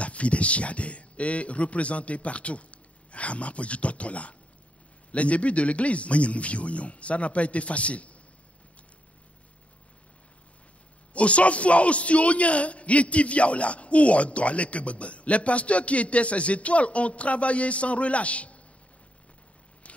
Afi ɖe sia ɖe et représenté partout. Les débuts de l'Église, nyo ça n'a pas été facile. gbegbe Les pasteurs qui étaient ces étoiles ont travaillé sans relâche.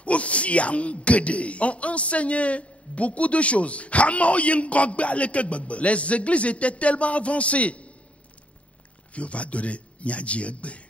ont enseigné beaucoup de choses. gbegbe Les églises étaient tellement avancées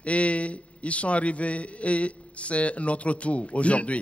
et ils sont arrivés et c'est notre tour aujourd'hui.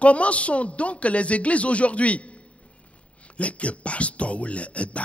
Comment sont donc les églises aujourd'hui?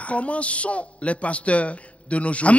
Comment sont les pasteurs de nos jours?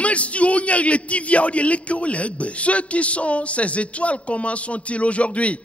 Ceux qui sont ces étoiles, comment sont-ils aujourd'hui?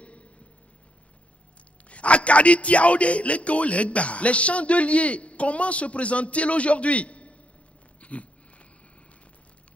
Les chandeliers, comment se présentent-ils aujourd'hui?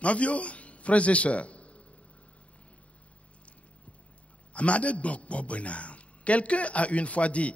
Nɔviwo Frères et sœurs, quelqu'un a une fois dit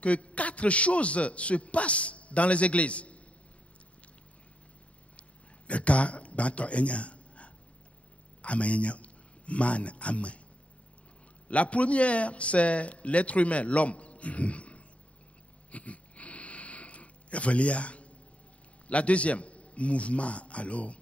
que quatre choses se passent dans les églises. La première, c'est l'être humain, l'homme. La deuxième, mouvement alo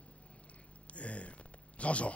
eh, zɔzɔ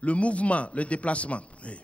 le mouvement, le déplacement. Oui.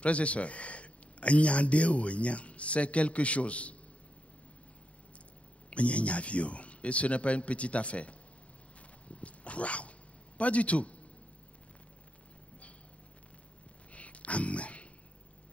Frères et sœurs, c'est quelque chose. Et ce n'est pas une petite affaire. Pas du tout.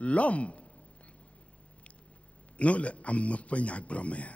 L'homme, ne le ame ƒe nyagblɔmea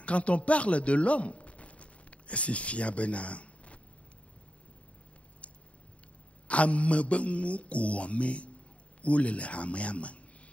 quand on parle de l'homme,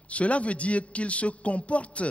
cela veut dire qu'il se comporte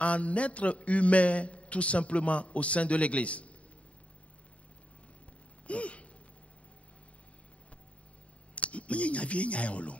en être humain tout simplement au sein de l'Église.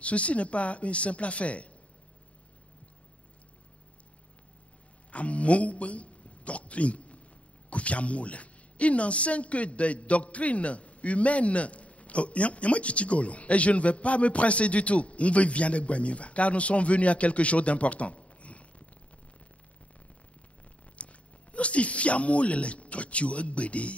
Ceci n'est pas une simple affaire. Doctrine Il n'enseigne que des doctrines humaines. Oh, Et je ne vais pas me presser du tout, car nous sommes venus à quelque chose d'important.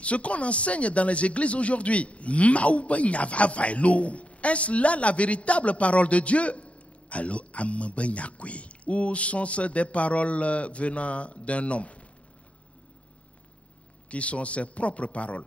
Ce qu'on enseigne dans les églises aujourd'hui, est-ce là la véritable parole de Dieu? Ou sont-ce des paroles euh, venant d'un homme? Qui sont ses propres paroles?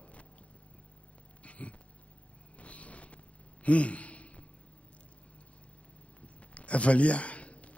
Evelia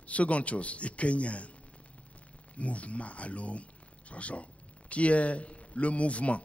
Seconde chose, mouvement qui est le mouvement?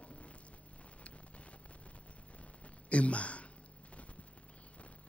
ema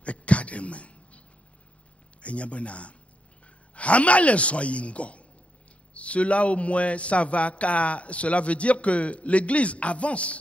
eka ɖe me enye bena hama le zɔ yi ŋgɔ Cela au moins, ça va, car cela veut dire que l'Église avance,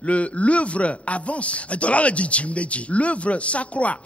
l'œuvre avance, l'œuvre s'accroît.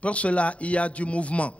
Pour cela, il y a du mouvement.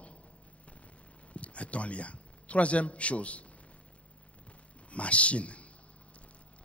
Troisième chose, machine.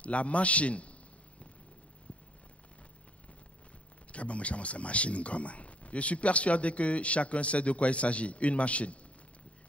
La machine. machine Je suis persuadé que chacun sait de quoi il s'agit. Une machine.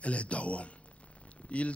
dɔ wɔm Il-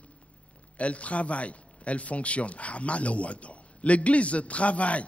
elle travaille, elle fonctionne. dɔ L'Église travaille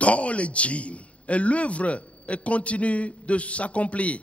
le dziyim et l'œuvre elle continue de s'accomplir.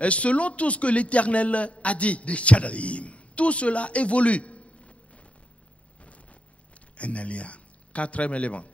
Et selon tout ce que l'Éternel a dit, tout cela évolue. Quatrième élément.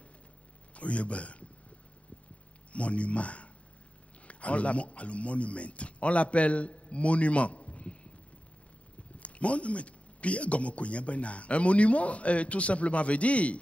Monument. On l'appelle monument. monument. Un monument, euh, tout simplement, veut dire.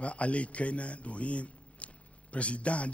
Ne ɖohi président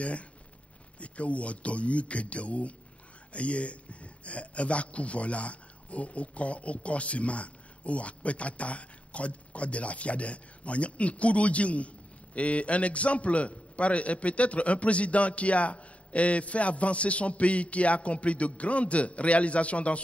Et un exemple, peut-être un président qui a euh, fait avancer son pays, qui a accompli de grandes réalisations dans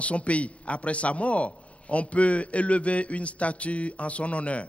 son, pays. Après sa mort, on peut élever une statue en son honneur.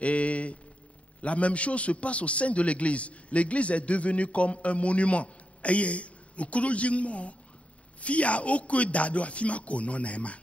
Et la même chose se passe au sein de l'église. L'église est devenue comme un monument.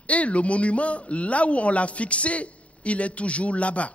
Et le monument, là où on l'a fixé, il est toujours là-bas.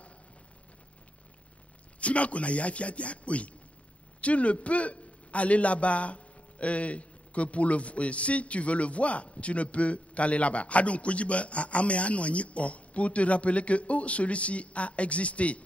Tu ne peux aller là-bas euh, que pour le. euh, si tu veux le voir, tu ne peux qu'aller là-bas. aɖo ŋkudzi be a- ame anɔ anyi kpɔ Pour te rappeler que oh, celui-ci a existé.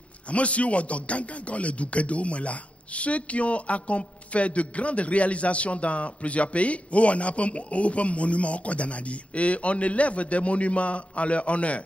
la Ceux qui ont accom- fait de grandes réalisations dans plusieurs pays, et on élève des monuments en leur honneur.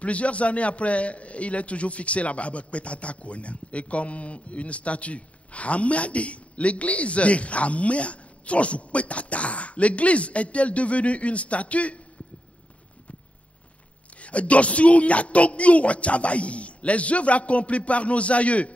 Plusieurs années après, il est toujours fixé là-bas, et comme une statue. L'église, l'église est-elle devenue une statue? Les œuvres accomplies par nos aïeux,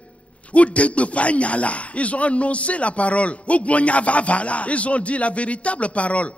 ils ont annoncé la parole. Ils ont dit la véritable parole.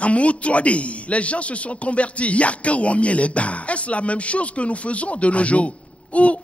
Les gens se sont convertis. Est-ce la même chose que nous faisons de nos jours? Ou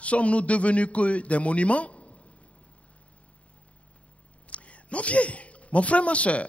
sommes-nous devenus que des monuments? Mon frère, ma soeur,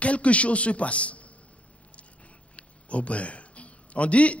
quelque chose se passe. On dit,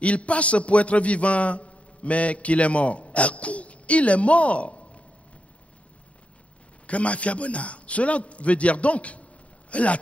il passe pour être vivant, mais qu'il est mort. Il est mort. Cela veut dire donc, ene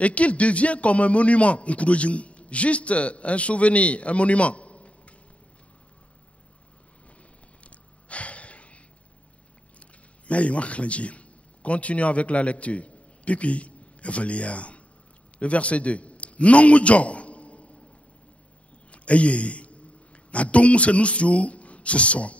et qu'il devient comme un monument. Juste un souvenir, un monument. xlẽ dzi Continuons avec la lecture. evelia. Le verset 2. nɔŋu dzɔ eye nàdo ŋusẽ nu siwo susɔ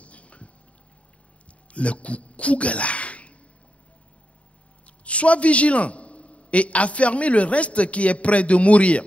le kuku ge la. Sois vigilant et affermis le reste qui est près de mourir.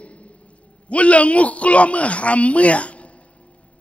wole ŋu xlɔm hamea.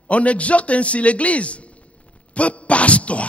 On exhorte ainsi l'Église, ƒe pastor.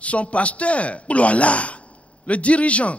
Son pasteur, kplɔla le dirigeant,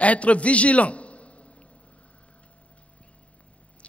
être vigilant.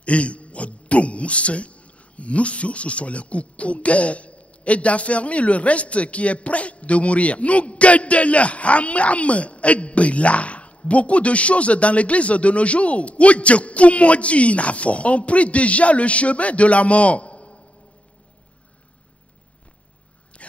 Et d'affermir le reste qui est près de mourir. nu geɖe le hamea me egbe la Beaucoup de choses dans l'Église de nos jours ont pris déjà le chemin de la mort.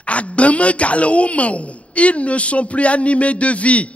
agbe megale wo me o Ils ne sont plus animés de vie.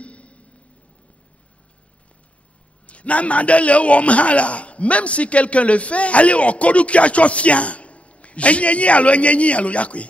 Même si quelqu'un le fait,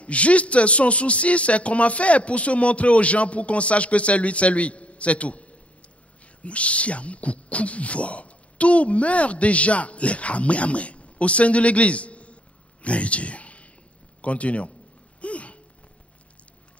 juste son souci, c'est comment faire pour se montrer aux gens pour qu'on sache que c'est lui, c'est lui. C'est tout. Tout meurt déjà au sein de l'Église. Continuons.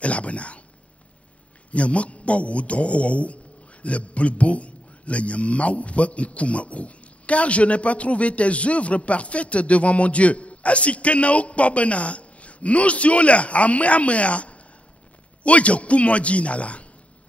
Elabena nye mekpɔ wò dɔwɔwɔwo le blibo le nye mawu ƒe ŋkume o Car je n'ai pas trouvé tes œuvres parfaites devant mon Dieu. esi ke ne wokpɔ bena nu siwo le hamea mea wodze kumɔ dzi yina la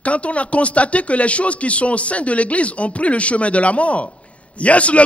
Quand on a constaté que les choses qui sont au sein de l'Église ont pris le chemin de la mort, Jésus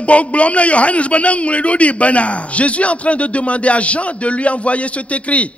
est en train de demander à Jean de lui envoyer cet écrit.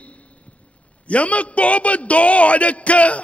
Yemekpɔ wobe dɔwɔwɔ aɖeke?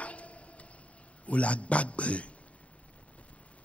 Wòle agbagbe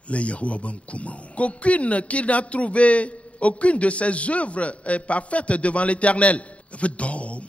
le yehowa ƒe ŋkume o. Qu'aucune qu'il n'a trouvé, aucune de ses œuvres est parfaite devant l'Éternel. eƒe dɔwɔwɔ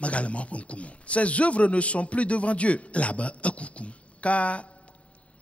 megale mawo ƒe ŋkume o. Ses œuvres ne sont plus devant Dieu, elabe ekukum. Car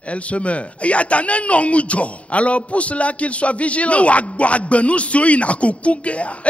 elles se dzɔ Alors pour cela qu'il soit vigilant.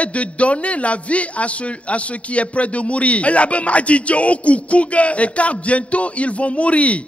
Et de donner la vie à ce, à ce qui est près de mourir. Et car bientôt ils vont mourir,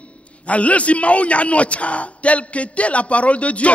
telle qu'était la parole de Dieu,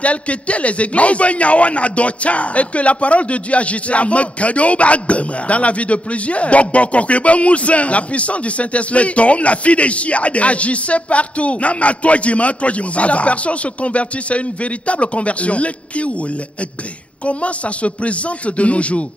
telle qu'étaient les églises, et que la parole de Dieu agissait avant. dans la vie de plusieurs. La puissance du Saint-Esprit agissait partout. Si la personne se convertit, c'est une véritable conversion. Comment ça se présente de nos jours?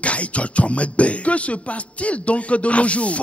Que se passe-t-il donc de nos jours?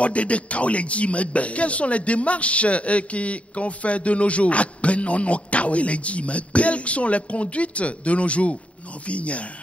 Quelles sont les démarches euh, qu'on fait de nos jours? Quelles sont les conduites de nos jours?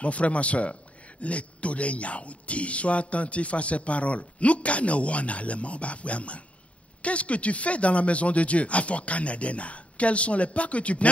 Mon frère, ma soeur, sois attentif à ces paroles. Qu'est-ce que tu fais dans la maison de Dieu? Quels sont les pas que tu poses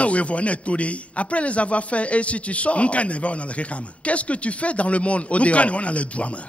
Après les avoir faits, et si tu sors, qu'est-ce que tu fais dans le monde au dehors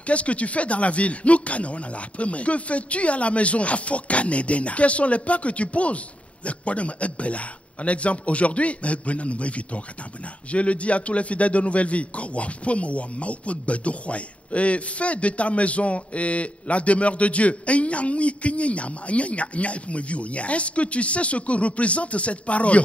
Qu'est-ce que tu fais dans la ville Que fais-tu à la maison ɖena Quels sont les pas que tu poses Un exemple, aujourd'hui, je le dis à tous les fidèles de Nouvelle Vie, et fais de ta maison et la demeure de Dieu. wònye Est-ce que tu sais ce que représente cette parole?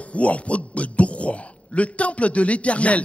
Le temple de l'éternel.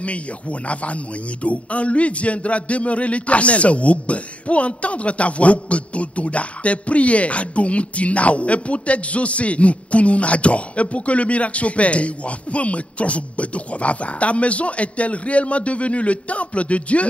En lui viendra demeurer l'éternel. Pour entendre ta voix, tes prières, et pour t'exaucer, et pour que le miracle s'opère. Ta maison est-elle réellement devenue le temple de Dieu?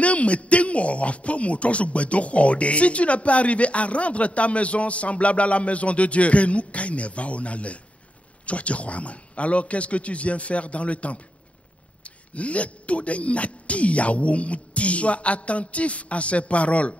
Si tu n'es pas arrivé à rendre ta maison semblable à la maison de Dieu, alors qu'est-ce que tu viens faire dans le temple le to ɖe nyatiyawo ŋuti Sois attentif à ces paroles,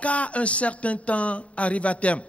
car un certain temps arrive à terme.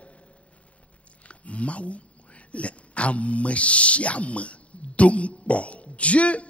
Dieu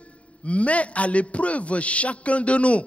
met à l'épreuve chacun de nous.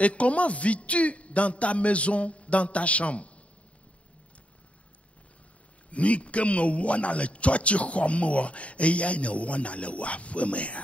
Et comment vis-tu dans ta maison, dans ta chambre nu yi ke me wɔna le tsɔtsixɔ me wɔ eyae ne wɔna le wò aƒe me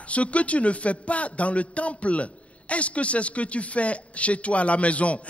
Ce que tu ne fais pas dans le temple, est-ce que c'est ce que tu fais chez toi à la maison?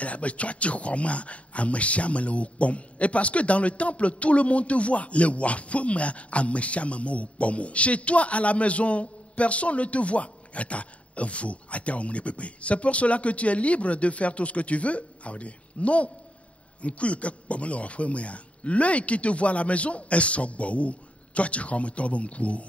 Et parce que dans le temple, tout le monde te voit. Chez toi, à la maison, personne ne te voit. C'est pour cela que tu es libre de faire tout ce que tu veux. Non. L'œil qui te voit à la maison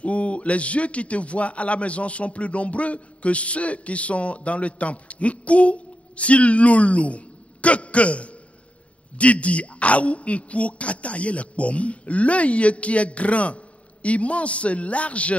ou? Les yeux qui te voient à la maison sont plus nombreux que ceux qui sont dans le temple. si lolo didi L'œil qui est grand, immense, large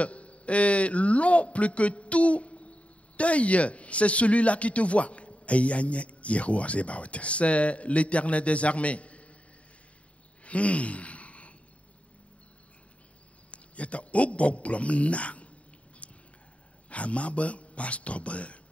et long plus que tout œil, c'est celui-là qui te voit. C'est l'éternel des armées. yata wo gbɔgblɔm na hama be pastor be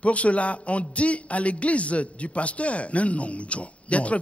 Pour cela, on dit à l'église du pasteur D'être-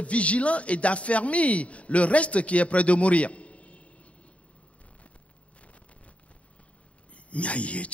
vigilant et d'affermir le reste qui est près de mourir. nya yi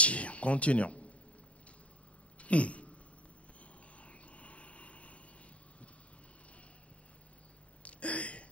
edzi Continuons.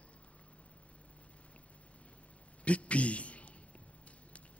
kpikpi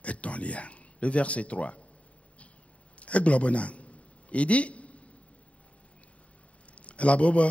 etɔ̃lia Le verset 3. egblɔ bena Il dit, elabe be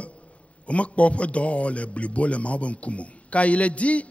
womekpɔ woƒe dɔwɔwɔ le blibo le mawo be ŋkume o. car il est dit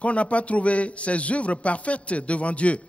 qu'on n'a pas trouvé ses œuvres parfaites devant Dieu.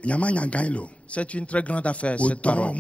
C'est une très grande affaire, cette parole.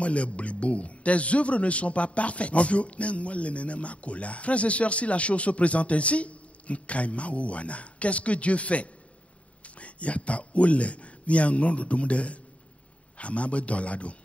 Tes œuvres ne sont pas parfaites. Frères et sœurs, si la chose se présente ainsi, qu'est-ce que Dieu fait?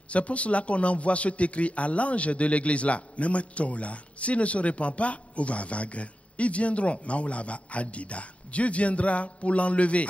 C'est pour cela qu'on envoie cet écrit à l'ange de l'église là. S'il ne se répand pas, ils viendront. Dieu viendra pour l'enlever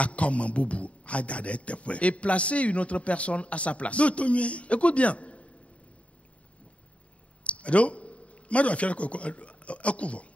et placer une autre personne à sa place. Écoute bien,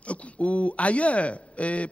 eku ou ailleurs,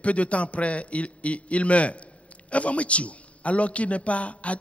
peu de temps après, il, il- il meurt, alors qu'il n'est pas à-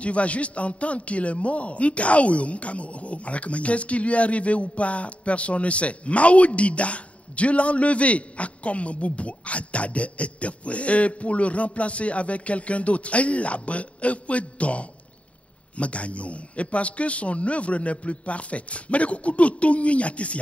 Tu vas juste entendre qu'il est mort. nka wo yo nka me o o malake menya Qu'est-ce qui lui est arrivé ou pas, personne ne sait. Dieu l'a enlevé et pour le remplacer avec quelqu'un d'autre. Et parce que son œuvre n'est plus parfaite.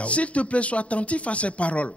S'il te plaît, sois attentif à ces paroles.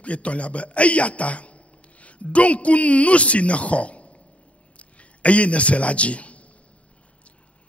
Kpikpetɔlia be eya ta ɖo ŋku nu si nèxɔ eye nèse la dzi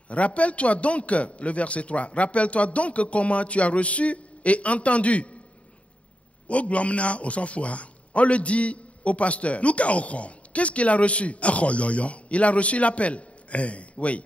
Rappelle-toi donc, le verset 3, rappelle-toi donc comment tu as reçu et entendu. On le dit au pasteur. Qu'est-ce qu'il a reçu? Exɔ yɔyɔ Il a reçu l'appel. ɛɛ Oui.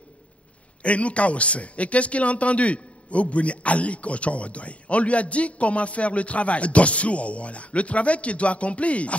wòse Et qu'est-ce qu'il a entendu? On lui a dit comment faire le travail. Le travail qu'il doit accomplir.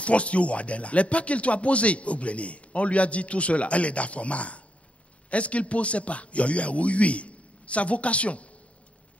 Les pas qu'il doit poser. On lui a dit tout cela. Est-ce qu'il pose ses pas Sa vocation eye wòxɔ yɔyɔ la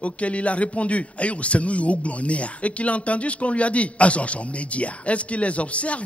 auquel il a répondu. wogblɔ nea Et qu'il a entendu ce qu'on lui a dit. ɖe dzia Est-ce qu'il les observe?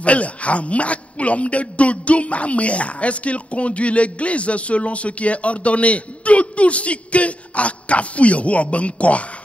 Mea Est-ce qu'il conduit l'église selon ce qui est ordonné?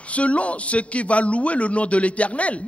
Selon ce qui va louer le nom de l'éternel.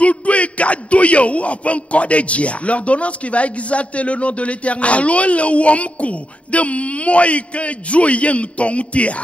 L'ordonnance qui va exalter le nom de l'éternel.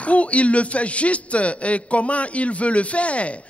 Ou il le fait juste et comment il veut le faire?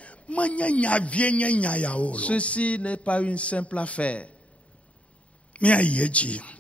Ceci n'est pas une simple affaire.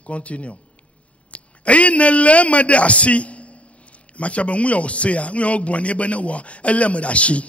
Continuons.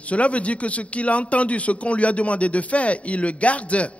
Cela veut dire que ce qu'il a entendu, ce qu'on lui a demandé de faire, il le garde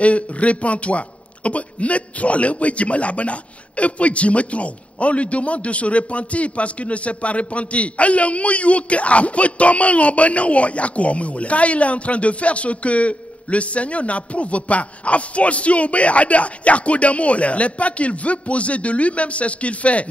et répands-toi. On lui demande de se repentir parce qu'il ne s'est pas repenti. Car il est en train de faire ce que le Seigneur n'approuve pas. Les pas qu'il veut poser de lui-même, c'est ce qu'il fait.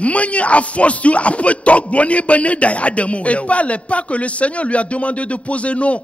Et pas les pas que le Seigneur lui a demandé de poser, non.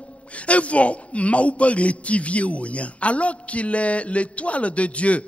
Alors qu'il est l'étoile de Dieu.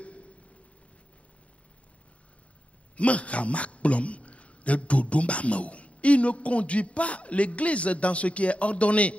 Il ne conduit pas l'Église dans ce qui est ordonné.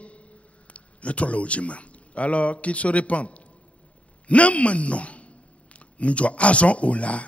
Alors qu'il se répande. ne menɔ ŋudzɔ azɔ o la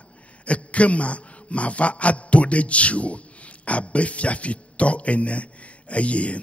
ekema mava ado ɖe dziwò abe fiafitɔ ene eye.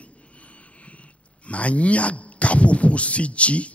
Manya gaƒoƒo si dzi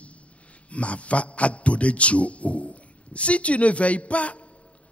mava ado ɖe dziwò o. Si tu ne veilles pas,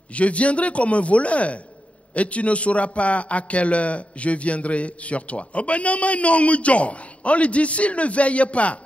je viendrai comme un voleur. Et tu ne sauras pas à quelle heure je viendrai sur toi. On lui dit, s'il ne veille pas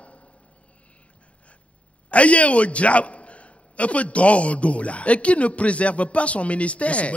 eye wòdzra eƒe dɔwɔɖo la et qu'il ne préserve pas son ministère,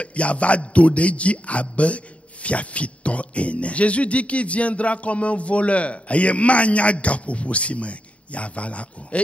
Jésus dit qu'il viendra comme un voleur. Et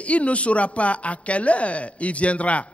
il ne saura pas à quelle heure il viendra.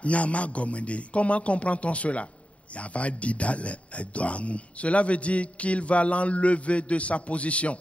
Comment comprend-on cela? Cela veut dire qu'il va l'enlever de sa position.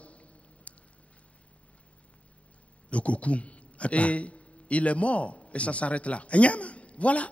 Et il est mort et ça s'arrête là. Voilà,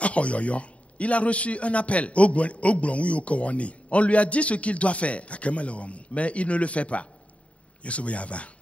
yɔyɔ il a reçu un appel. On lui a dit ce qu'il doit faire, o. mais il ne le fait pas.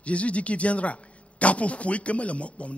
Jésus dit qu'il viendra.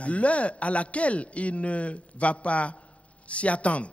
L'heure à laquelle il ne va pas s'y attendre.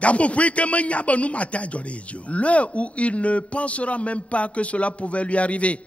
L'heure où il ne pensera même pas que cela pouvait lui arriver.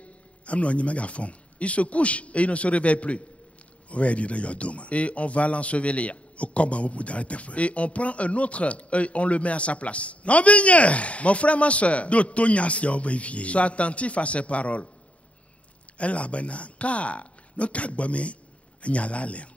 Il se couche et il ne se réveille plus. Et on va l'ensevelir. teƒe Et on prend un autre et on le met à sa place. Mon frère, ma soeur, sois attentif à ces paroles. elabena Car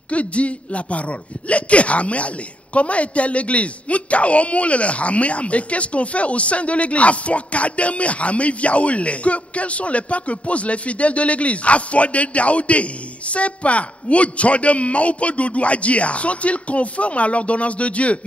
que dit la parole? Comment est-elle l'église? Et qu'est-ce qu'on fait au sein de l'église? Que, Quels sont les pas que posent les fidèles de l'église? Ces pas sont-ils conformes à l'ordonnance de Dieu?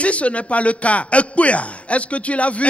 Si ce n'est pas le cas, est-ce que tu l'as vu?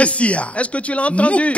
Est-ce que tu l'as entendu?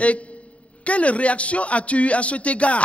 Et quelle réaction as-tu eu à cet égard?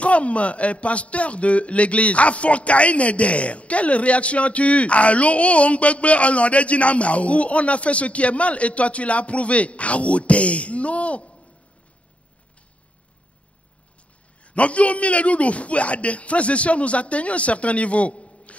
Comme euh, pasteur de l'église, quelle réaction as-tu eu? Où ameawo on a fait ce qui est mal et toi tu l'as approuvé? Non. Frères et sœurs, nous atteignons un certain niveau.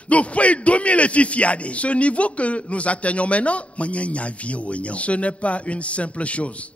Ce niveau que nous atteignons maintenant, ce n'est pas une simple chose.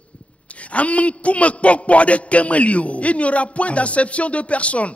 Il n'y aura point Ah. d'acception de personne.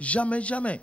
Jamais, jamais.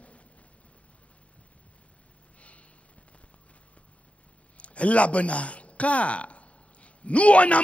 Car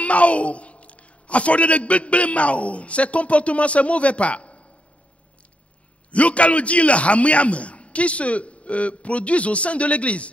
mawo afɔɖeɖe gbegblẽ mawo ces comportements, ces mauvais pas qui se euh, produisent au sein de l'Église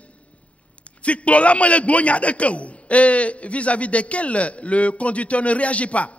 vis-à-vis desquels le conducteur ne réagit pas.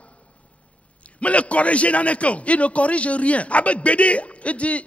naneke o Il ne corrige rien. abe gbeɖe Il dit,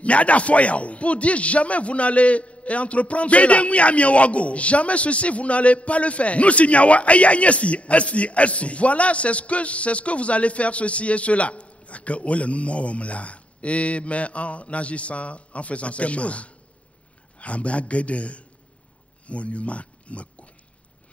pour dire jamais vous n'allez entreprendre cela. Jamais ceci, vous n'allez pas le faire. Voilà, c'est ce que c'est ce que vous allez faire ceci et cela. la Et mais en agissant, en faisant ces choses, monument me ko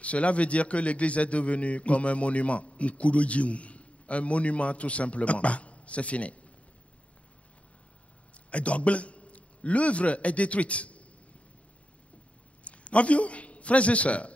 cela veut dire que l'Église est devenue comme un monument, un monument tout simplement. C'est fini. L'œuvre est détruite. Frères et sœurs,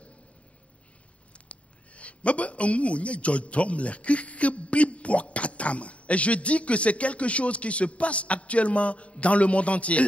et je dis que c'est quelque chose qui se passe actuellement dans le monde entier.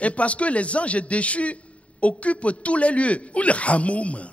Et parce que les anges déchus occupent tous les lieux.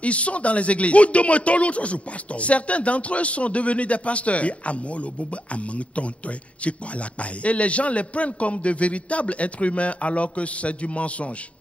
Ils sont dans les églises. Certains d'entre eux sont devenus des pasteurs. Et les gens les prennent comme de véritables êtres humains alors que c'est du mensonge.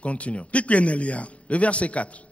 Continuons. Le verset 4.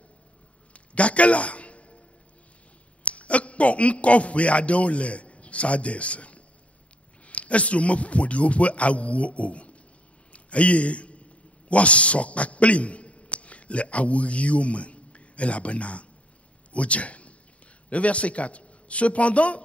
gake la ekpɔ ŋkɔ ʋe aɖewo le awuwo o eye woasɔ kpakplim le awu ɣiwo me elabena wodze Le verset 4. Cependant,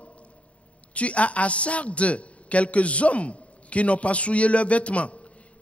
tu as à Sardes quelques hommes qui n'ont pas souillé leurs vêtements.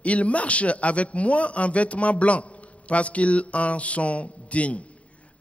Ils marchent avec moi en vêtements blancs parce qu'ils en sont dignes.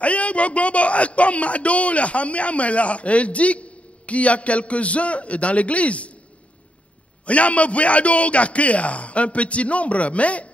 Et il dit qu'il y a quelques-uns dans l'église, enye ame ʋe aɖewo gakea un petit nombre, mais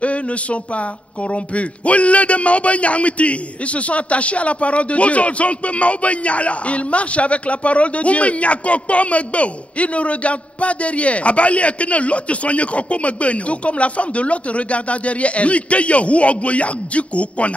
eux ne sont pas corrompus. Ils se sont attachés à la parole de Dieu. Ils marchent avec la parole de Dieu. Ils ne regardent pas derrière. Tout comme la femme de l'autre regarda derrière elle.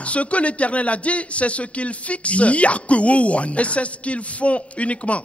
Ce que l'Éternel a dit, c'est ce qu'ils fixent. Et c'est ce qu'ils font uniquement.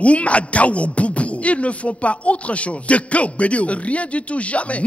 Ils ne font pas autre chose. Rien du tout, jamais.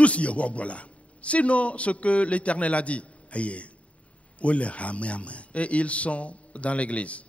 Sinon, ce que l'Éternel a dit. me Et ils sont dans l'église.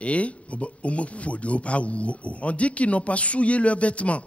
Et wobe womeƒo ɖi woƒe awuwo o on dit qu'ils n'ont pas souillé leurs vêtements.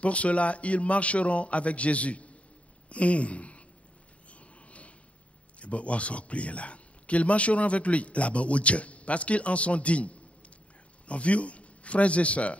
Pour cela, ils marcheront avec Jésus. Mm. Qu'ils marcheront avec lui. Parce qu'ils en sont dignes. nɔviwo Frères et sœurs,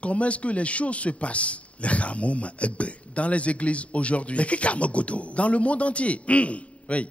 comment est-ce que les choses se passent dans les églises aujourd'hui? Dans le monde entier. Mm. Oui.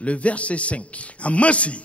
Le verset 5. ame si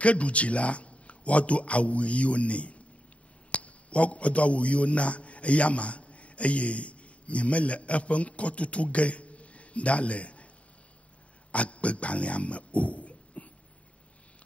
ke ɖu dzi la woado awu ɣiwo nɛ Woa- woado awu ɣiwo na eya ma eye nyemele eƒe ŋkɔtutu ge ɖa le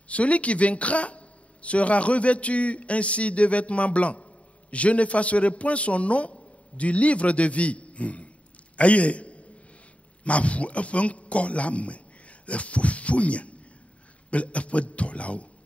Celui qui vaincra sera revêtu ainsi de vêtements blancs. Je n'effacerai point son nom du livre de vie.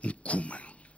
ŋkume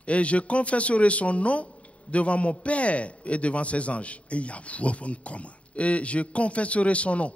Et je confesserai son nom devant mon Père et devant ses anges. aƒo eƒe ŋkɔ me Et je confesserai son nom.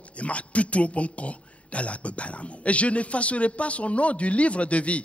Et je n'effacerai pas son nom du livre de vie.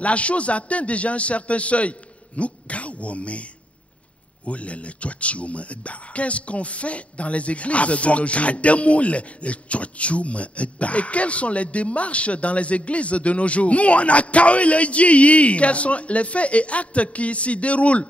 La chose atteint déjà un certain seuil. tsɔtsiwo me egba Qu'est-ce qu'on fait dans les églises de nos jours? me egba Et quelles sont les démarches dans les églises de nos jours? Quels sont les faits et actes qui s'y déroulent?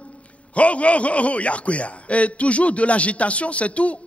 Et toujours de l'agitation, c'est tout.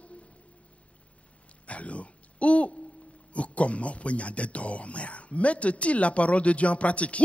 Alo Ou kɔmɔ ƒe nya de dɔwɔmea Mettent-ils la parole de Dieu en pratique?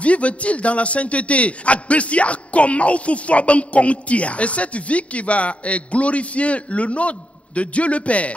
Vivent-ils dans la sainteté? Ŋutia Et cette vie qui va eh, glorifier le nom de Dieu le Père.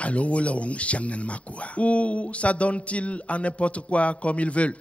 Ou s'adonnent-ils à n'importe quoi comme ils veulent?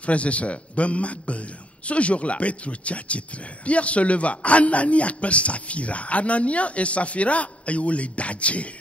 Frères et sœurs, be magbe ce jour-là, Pierre se leva. anania et Saphira,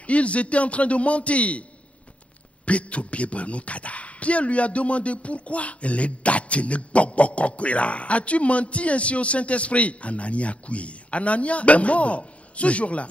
ils étaient en train de mentir. Pierre lui a demandé pourquoi. As-tu menti ainsi au Saint-Esprit? Anania kui Anania Be est magbe. mort ce jour-là.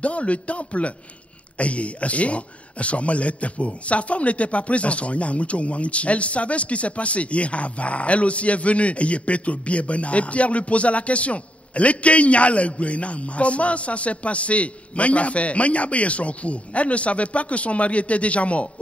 dans le temple. Eh? Sa femme n'était pas présente. Elle savait ce qui s'est passé. Elle aussi est venue. Et Pierre lui posa la question. Comment ça s'est passé, notre affaire? Elle ne savait pas que son mari était déjà mort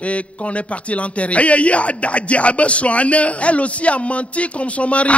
et qu'on est parti l'enterrer. Elle aussi a menti comme son mari.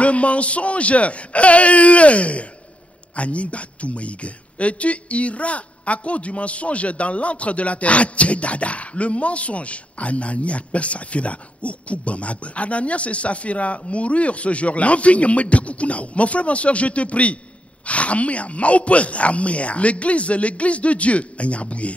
Le mensonge. Et tu iras à cause du mensonge dans l'antre de la terre. Le mensonge. Ananias et Saphira moururent ce jour-là. Mon frère, ma soeur, je te prie. L'église, l'église de Dieu,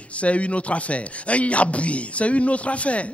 c'est une autre affaire. C'est une autre affaire.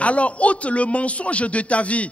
Alors ôte le mensonge de ta vie.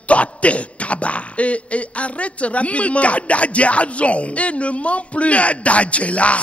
Et, et arrête rapidement. Et ne mens plus.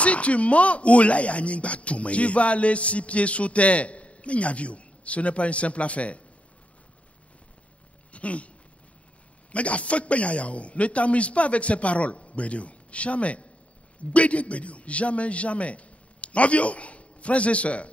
Si tu mens, tu vas aller six pieds sous terre. Ce n'est pas une simple affaire. megafe kpenya ya o Ne t'amuse pas avec ces paroles. Jamais, jamais, jamais. Frères et sœurs,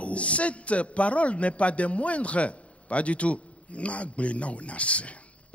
o. Cette parole n'est pas des moindres. Pas du tout.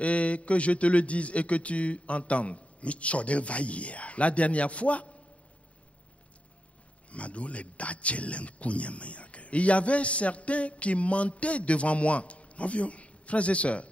Et que je te le dise et que tu entendes. La dernière fois, il y avait certains qui mentaient devant moi. Frères et sœurs,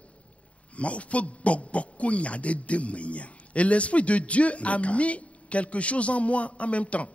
et l'Esprit de Dieu a mis quelque chose en moi en même temps.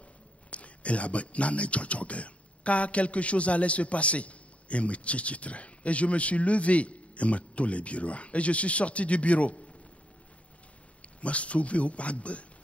Car quelque chose allait se passer. Et je me suis levé. Et je suis sorti du bureau.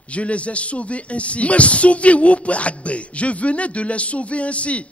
Je les ai sauvés ainsi. Je venais de les sauver ainsi.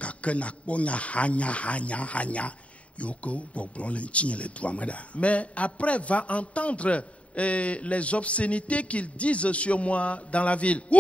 Mais après, va entendre les obscénités qu'ils disent sur moi dans la ville. Ils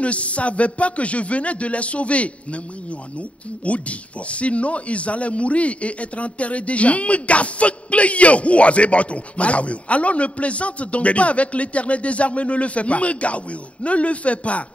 ne savaient pas que je venais de les sauver. Sinon, ils allaient mourir et être enterrés déjà. Alors ne plaisante donc pas avec l'éternel des armées, ne le fais pas. Ne le fais pas.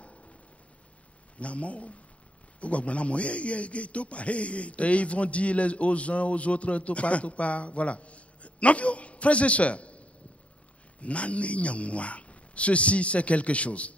Et ils vont dire aux uns, aux autres. Voilà. Frères et sœurs, ceci c'est quelque chose.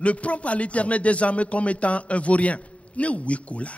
Ne prends pas l'éternel des armées comme étant un vaurien.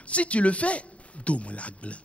Si tu le fais,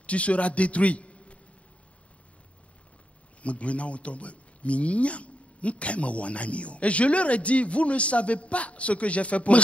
tu seras détruit. Et je leur ai dit, vous ne savez pas ce que j'ai fait pour vous.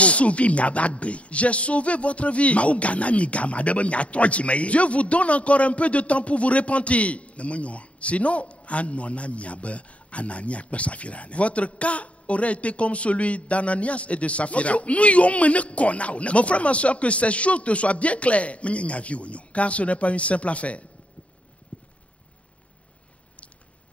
J'ai sauvé votre vie. Dieu vous donne encore un peu de temps pour vous repentir. Sinon, votre cas aurait été comme celui d'Ananias et de Saphira. Mon frère, ma soeur, que ces choses te soient bien claires. Car ce n'est pas une simple affaire.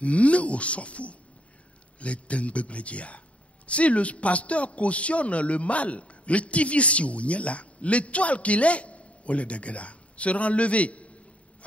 ne o Si le pasteur cautionne le mal, l'étoile qu'il est sera enlevée.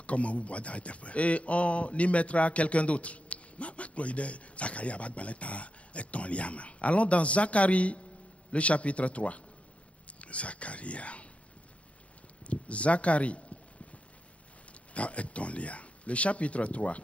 Teƒe et on y mettra quelqu'un d'autre. Allons dans Zacharie, le chapitre 3. zakaria Zacharie, etɔ̃lia le chapitre 3.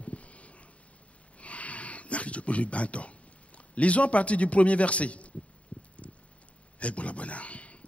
Lisons à partir du premier verset.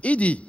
Il dit,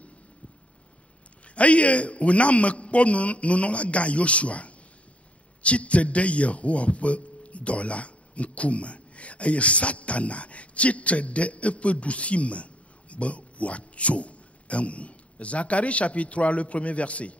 Zacharie chapitre 3, le premier verset.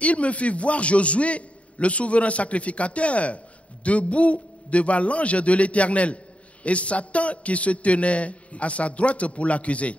Il me fit voir Josué, le souverain sacrificateur, debout devant l'ange de l'Éternel, et Satan qui se tenait à sa droite pour l'accuser.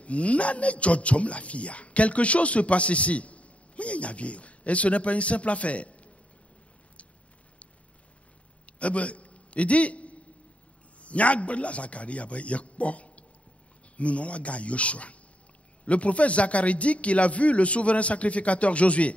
Quelque chose se passe ici, et ce n'est pas une simple affaire. ebe Il dit, le prophète Zacharie dit qu'il a vu le souverain sacrificateur Josué,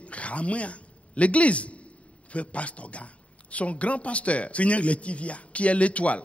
l'église, son grand pasteur, qui est l'étoile.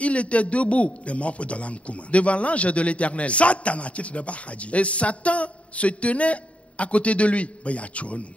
Il était debout devant l'ange de l'Éternel. Et Satan se tenait à côté de lui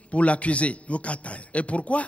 pour l'accuser. Et pourquoi?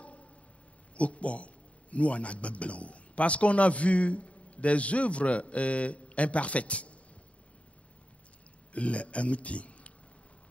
Parce qu'on a vu des œuvres euh, imparfaites.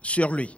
Sur lui.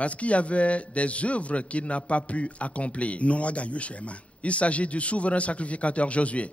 Parce qu'il y avait des œuvres qu'il n'a pas pu accomplir. Il s'agit du souverain sacrificateur Josué.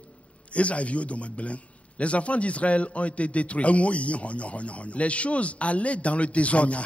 Les enfants d'Israël ont été détruits. Les choses allaient dans le désordre.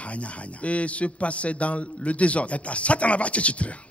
Et se passaient dans le désordre.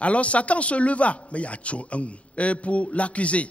Alors Satan se leva. Pour l'accuser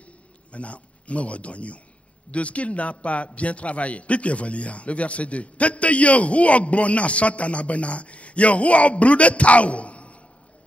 de ce qu'il n'a pas bien travaillé. Le verset 2. tete yehowa gblɔ na satana bena yehowa blu ɖe tawò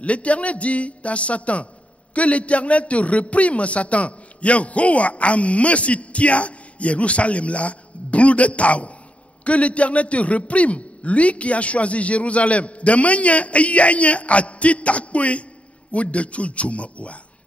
L'Éternel dit à Satan que l'Éternel te réprime, Satan. Que l'Éternel te réprime, lui qui a choisi Jérusalem.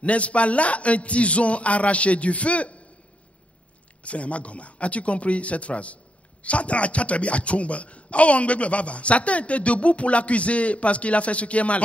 N'est-ce pas là un tison arraché du feu As-tu compris cette phrase? Satan était debout pour l'accuser parce qu'il a fait ce qui est mal.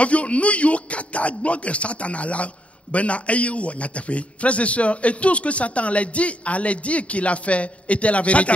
nyateƒe Frères et sœurs, et tout ce que Satan allait dire, allait dire qu'il a fait était la vérité.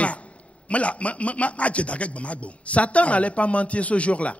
Satan Ah. n'allait pas mentir ce jour-là.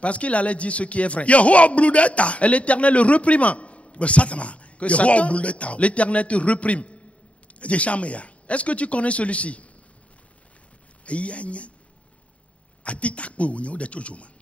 Parce qu'il allait dire ce qui est vrai. Et l'Éternel le satana Que Satan, l'Éternel te réprime. edze sia me ya Est-ce que tu connais celui-ci?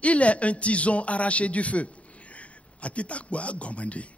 Il est un tison arraché du feu.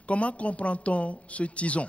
Comment comprend-on ce tison?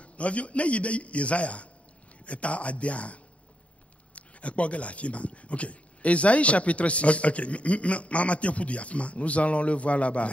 Ok. Ésaïe chapitre 6. ok ok. M- m- ma ma te ƒu du afi ma. Nous allons le voir là-bas.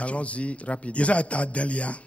Allons-y rapidement.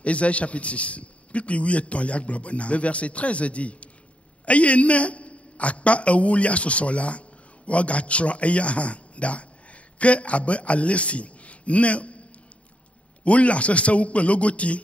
Ésaïe chapitre 6. kpikpi wu etɔ̃lia gblɔ bena Le verset 13 dit eye ne akpa ewolia susɔ la woagatsrɔ̃ eya hã ɖa ke abe ale si ne wole asesewo kple logoti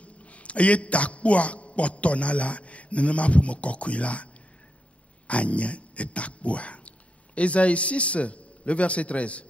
eye takpoa kpɔtɔna la nenema ƒome kɔkɔe la anye etakpoa Ésaïe 6, le verset 13.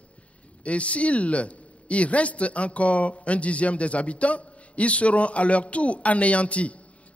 Et s'il y reste encore un dixième des habitants, ils seront à leur tour anéantis.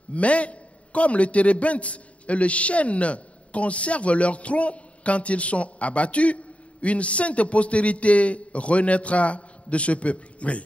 Mais comme le térébinthe le chêne conservent leur tronc quand ils sont abattus, une sainte postérité renaîtra de ce peuple. oui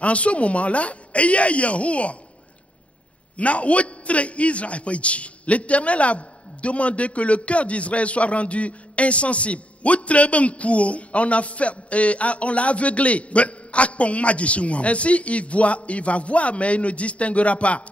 En ce moment-là, l'Éternel a demandé que le cœur d'Israël soit rendu insensible. ŋkuwo On l'a aveuglé. Ainsi, il, voit, il va voir, mais il ne distinguera pas.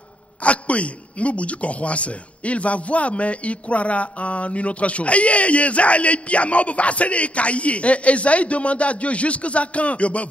Il va voir, mais il croira en une autre chose. Et Esaïe demanda à Dieu jusqu'à quand? Gbegbe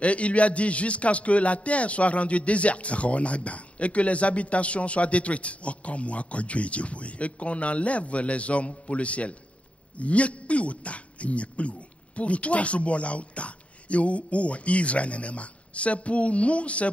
Et il lui a dit jusqu'à ce que la terre soit rendue déserte. Et que les habitations soient détruites. Dziƒoe et qu'on enlève les hommes pour le ciel. Pour toi. C'est pour nous, c'est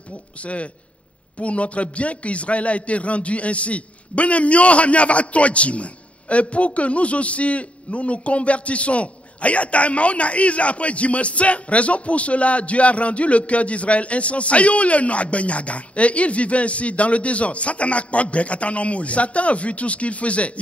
pour, notre bien qu'Israël a été rendu ainsi. Et pour que nous aussi, nous nous convertissons. Raison pour cela, Dieu a rendu le cœur d'Israël insensible. Et il vivait ainsi dans le désordre. Satan a vu tout ce qu'il faisait.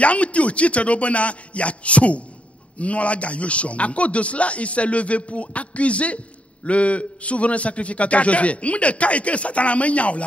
À cause de cela, il s'est levé pour accuser le souverain sacrificateur Josué.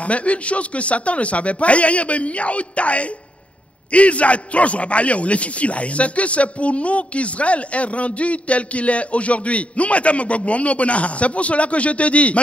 Mais une chose que Satan ne savait pas, c'est que c'est pour nous qu'Israël est rendu tel qu'il est aujourd'hui. C'est pour cela que je te dis,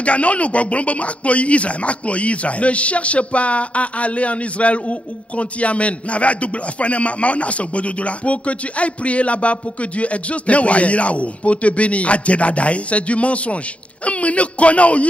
ne cherche pas à aller en Israël où, où qu'on t'y amène. Pour que tu ailles prier là-bas, pour que Dieu exauce tes prières, pour te bénir. C'est du mensonge.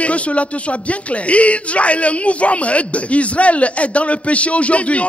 Que cela te soit bien clair. Israël est dans le péché aujourd'hui.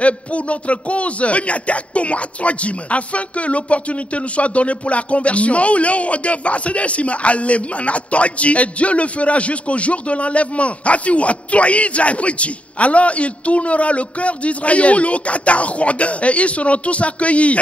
Et pour notre cause, afin que l'opportunité nous soit donnée pour la conversion. Et Dieu le fera jusqu'au jour de l'enlèvement. Alors il tournera le cœur d'Israël. Et ils seront tous accueillis.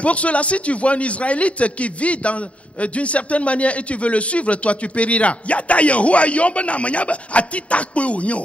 Pour cela, si tu vois un Israélite qui vit euh, d'une certaine manière et tu veux le suivre, toi tu périras.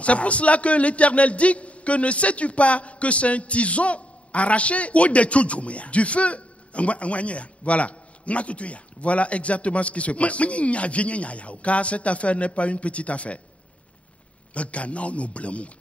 C'est pour cela que l'Éternel dit que ne sais-tu pas que c'est un tison arraché du feu? Voilà. Voilà exactement ce qui se passe. Car cette affaire n'est pas une petite affaire.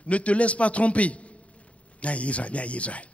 Ne te laisse pas tromper.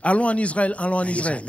Allons en Israël, allons en Israël.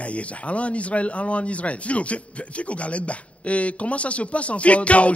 Allons en Israël, allons en Israël. Et comment ça se passe encore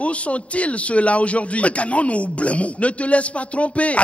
Où sont-ils ceux-là aujourd'hui? Ne te laisse pas tromper.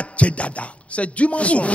C'est du mensonge.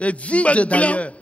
Et vide d'ailleurs.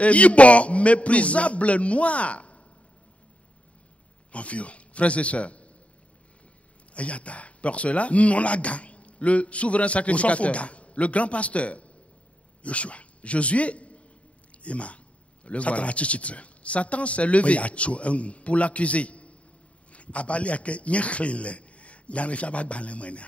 Et méprisable, noir. Frères et sœurs, pour cela, le souverain sacrificateur, le grand pasteur, Josué, le voilà. Satan s'est levé pour l'accuser.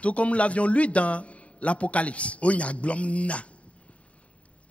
Tout comme nous l'avions lu dans l'Apocalypse.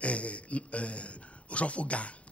eh, eh,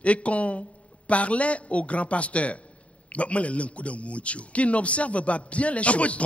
Et qu'on parlait au grand pasteur qui n'observe pas bien les eƒe choses.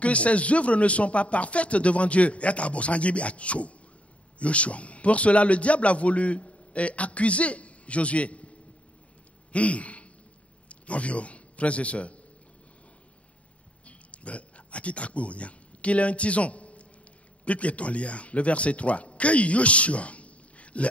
Que ses œuvres ne sont pas parfaites devant Dieu. Pour cela, le diable a voulu eh, accuser Josué. Hmm. Frères et sœurs, be ati takpe wònya qu'il est un tison. kpikpetɔlia Le verset 3. ke yosua le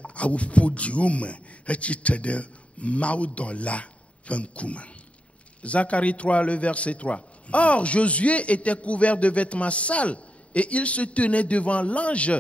Zacharie 3, le verset 3. Or, Josué était couvert de vêtements sales et il se tenait devant l'ange.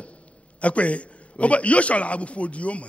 Oui.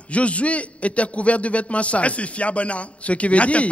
Josué était couvert de vêtements sales. bena Ce qui veut dire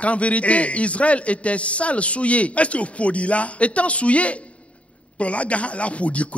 qu'en vérité, Eh, Israël était sale, souillé. Étant souillé,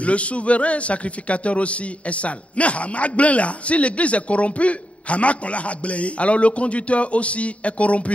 le souverain sacrificateur aussi est sale. Si l'église est corrompue, alors le conducteur aussi est corrompu.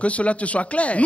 Que cela te soit clair.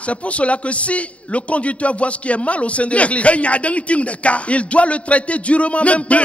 C'est pour cela que si le conducteur voit ce qui est mal au sein de l'église, il doit le traiter durement en même temps.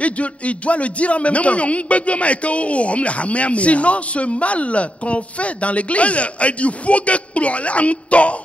Il doit, il doit le dire en même temps. Sinon, ce mal qu'on fait dans l'église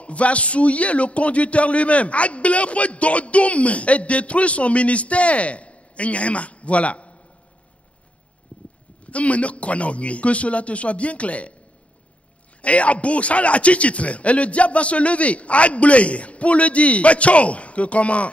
va souiller le conducteur lui-même et détruire son ministère. Voilà. Que cela te soit bien clair. Et le diable va se lever. Pour le dire. Que comment?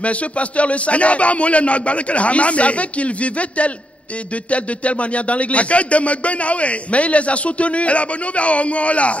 Mais ce pasteur le savait. Il savait qu'il vivait tel, de telle, de telle manière dans l'église. woe Mais il les a soutenus. la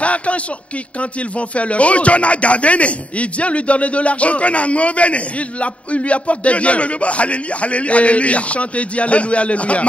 Car quand ils, sont- quand ils vont faire leur chose, vɛ nɛ il vient lui donner de l'argent. nɛ Il, la- il lui apporte des biens. Et il chante et dit Alléluia, Alléluia.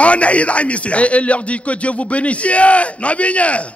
mi si ya Et il leur dit que Dieu vous bénisse.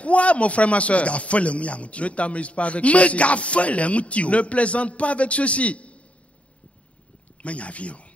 Quoi, mon frère, ma soeur? Ne t'amuse pas avec ceci. Ne plaisante pas avec ceci.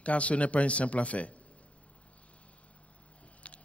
Car ce n'est pas une simple affaire.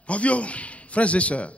Frères et sœurs,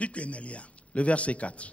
le verset 4.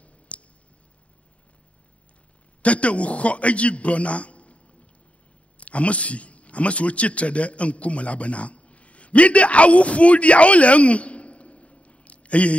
tete wòxɔ edzi gblɔ na ame si ame siwo tsitre ɖe eŋkume la bena. Miɖe awu ƒoɖiawo le eŋu eye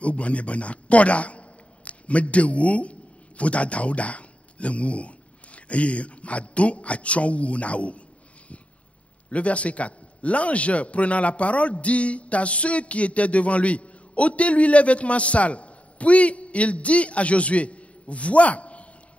wogblɔ nɛ bena. Kpɔ ɖa meɖe wo vodadawo ɖa le ŋuwò eye mado atsyɔ̃wuwo na wo Le verset 4. L'ange, prenant la parole, dit à ceux qui étaient devant lui, ôtez-lui les vêtements sales. Puis il dit à Josué, vois,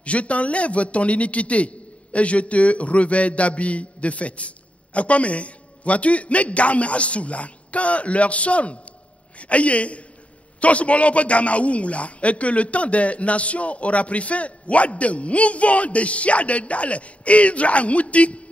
je t'enlève ton iniquité et je te revêt d'habits de fête. Vois-tu, quand l'heure sonne et que le temps des nations aura pris fin,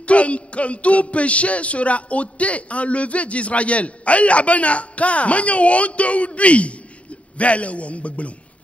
keŋkeŋ tout péché sera ôté, enlevé d'Israël. elabena Car-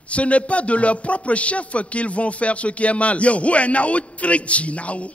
Ce n'est pas de leur propre chef qu'ils vont faire ce qui est mal.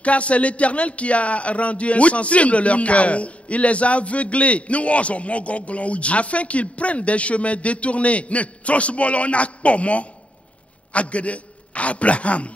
Car c'est l'Éternel qui a rendu insensible leur cœur. Il les a aveuglés. Afin qu'ils prennent des chemins détournés. abraham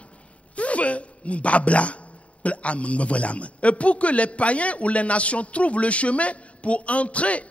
Et pour que les païens ou les nations trouvent le chemin pour entrer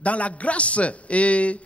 dans la grâce et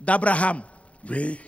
d'Abraham Oui.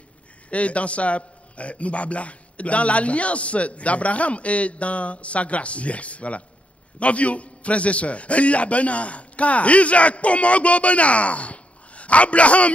et dans, sa, Eh, kple dans l'alliance d'Abraham et dans sa grâce. Yes. Voilà. Frères et sœurs. Car- bena abraham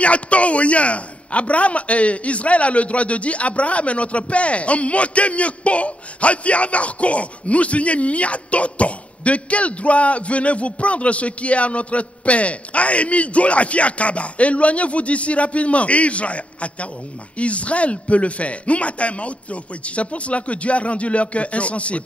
Abraham, et Israël a le droit de dire Abraham est notre père. De quel droit venez-vous prendre ce qui est à notre père? Éloignez-vous d'ici rapidement. Israël peut le faire. C'est pour cela que Dieu a rendu leur cœur insensible.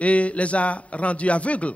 et les a rendus aveugles.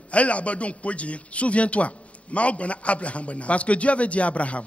Souviens-toi, parce que Dieu avait dit à Abraham,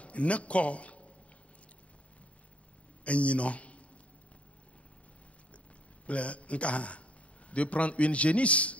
kple nka hã de prendre une génisse.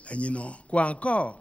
Quoi encore?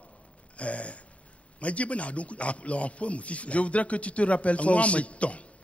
Medzi bena aɖo ŋku le aƒe mu fifi Je voudrais que tu te rappelles toi aussi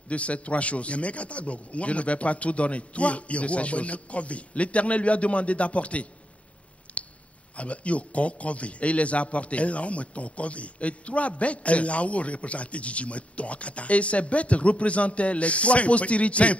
de ces trois choses. Je ne vais pas tout donner. Toi, de ces choses. L'Éternel lui a demandé d'apporter abe yewo kɔ kɔ vɛ et il les a apportés. Et trois bêtes. Et ces bêtes représentaient les trois postérités.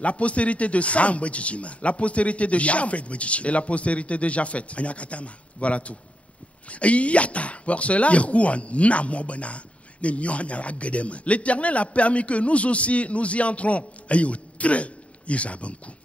La postérité de Sam, la postérité de Cham. Et la postérité de ma. Voilà tout. Pour cela, l'Éternel a permis que nous aussi nous y entrons.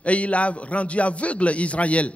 Et il a rendu aveugle Israël.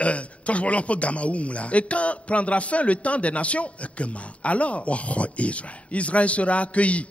La Et quand prendra fin le temps des nations, ekema alors woaxɔ israel Israël. Sera accueilli.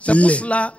C'est pour cela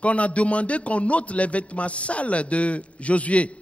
qu'on a demandé qu'on ôte les vêtements sales de Josué.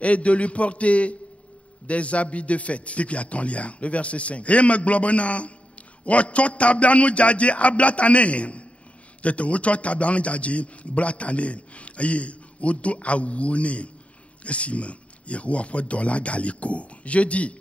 Et de lui porter des habits de fête. Le verset 5. Je dis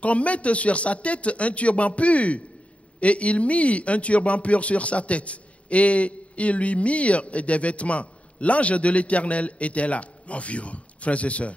qu'on mette sur sa tête un turban pur. Et il mit un turban pur sur sa tête. Et ils lui mirent des vêtements. L'ange de l'Éternel était là. Frères et sœurs,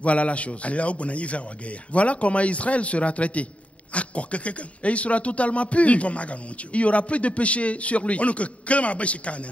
voilà la chose. Voilà comment Israël sera traité. Et il sera totalement pur. Il n'y aura plus de péché sur lui.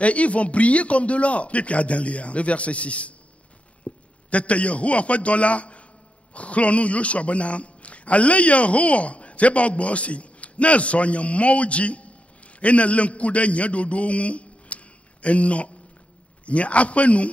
Et ils vont briller comme de l'or. Le verset 6. tete yehowa ƒe dɔla xlɔ nu yosua bena ale yehowa sebe gbɔ si ne zɔ nye mɔwo dzi eye ne lé ŋku ɖe nye ɖoɖowo ŋu enɔ nye aƒe nu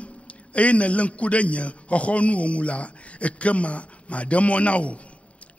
eye ne lé ŋku ɖe nye xɔxɔnuwo ŋu la ekema maɖe mɔ na wò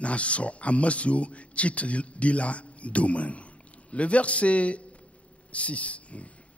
la Le verset 6.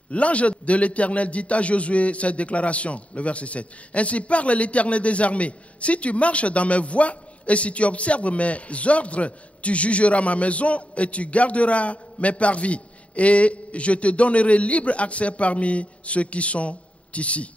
L'ange de l'Éternel dit à Josué cette déclaration, le verset 7. Ainsi parle l'Éternel des armées. Si tu marches dans mes voies et si tu observes mes ordres, tu jugeras ma maison et tu garderas mes parvis. Et je te donnerai libre accès parmi ceux qui sont ici.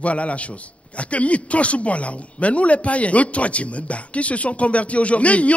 Voilà la chose. Mais nous, les païens, dzimegba qui se sont convertis aujourd'hui,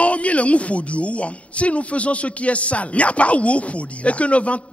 si nous faisons ce qui est sale et que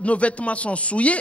nos, vêtements sont souillés,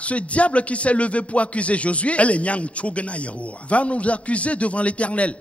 ce diable qui s'est levé pour accuser Josué va nous accuser devant l'Éternel.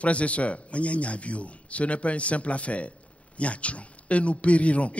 Frères et sœurs, ce n'est pas une simple affaire. Et nous périrons.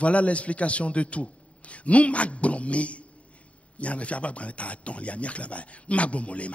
Voilà l'explication de tout. nu Et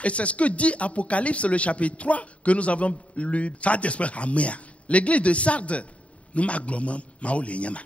c'est ce que dit Apocalypse, le chapitre 3, que nous avons lu. L'église de Sardes.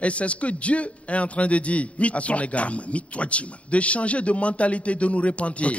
Et c'est ce que Dieu est en train de dire à son égard. De changer de mentalité, de nous repentir.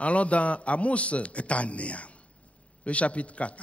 Allons dans Amos, enea le chapitre 4.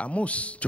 Amos.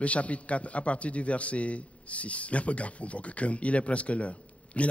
Le chapitre 4, à partir du verset 6. miaƒe gaƒovɔ kekem Il est presque l'heure. le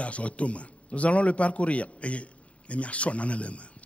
Nous allons le parcourir. Le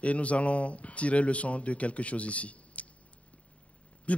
et nous allons tirer leçon de quelque chose ici. le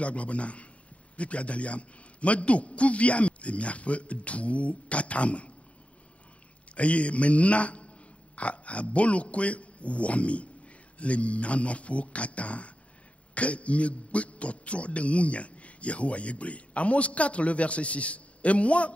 Amos 4, le verset 6. Et moi,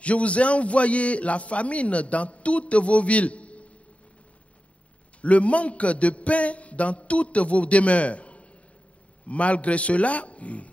je vous ai envoyé la famine dans toutes vos villes, le manque de pain dans toutes vos demeures. Malgré cela,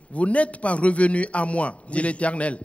vous n'êtes pas revenus à moi, dit Oui. l'Éternel.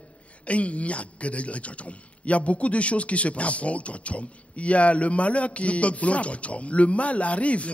Il y a beaucoup de choses qui se passent. Il y a le malheur qui frappe. Le mal arrive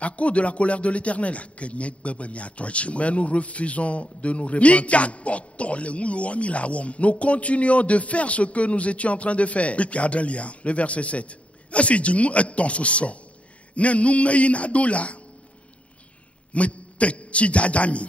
à cause de la colère de l'Éternel. Mais nous refusons de nous repentir. Nous continuons de faire ce que nous étions en train de faire. adelia Le verset 7. esi dzinu etɔ̃ susɔ ne nuŋeyi naɖo la mete tsidzadza mi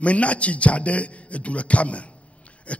mena tsidza ɖe edu ɖeka me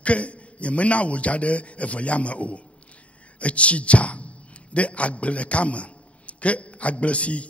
ke nyemena wòdza ɖe evelia me o etsidza ɖe agble ɖeka me ke agble si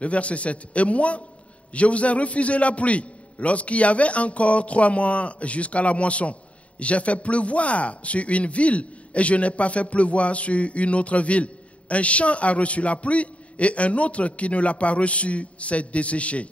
Le verset 7. Et moi, je vous ai refusé la pluie lorsqu'il y avait encore trois mois jusqu'à la moisson. J'ai fait pleuvoir sur une ville et je n'ai pas fait pleuvoir sur une autre ville. Un champ a reçu la pluie et un autre qui ne l'a pas reçu s'est desséché.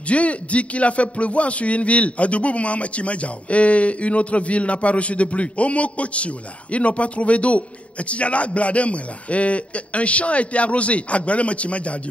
Dieu dit qu'il a fait pleuvoir sur une ville. Et une autre ville n'a pas reçu de pluie. womekpɔ tsi o la Ils n'ont pas trouvé d'eau. Et un champ a été arrosé.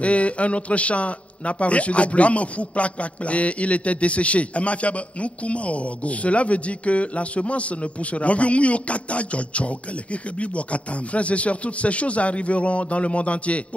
Et un autre champ n'a pas reçu de pluie et il était desséché. Cela veut dire que la semence ne poussera pas. Frères et sœurs, toutes ces choses arriveront dans le monde entier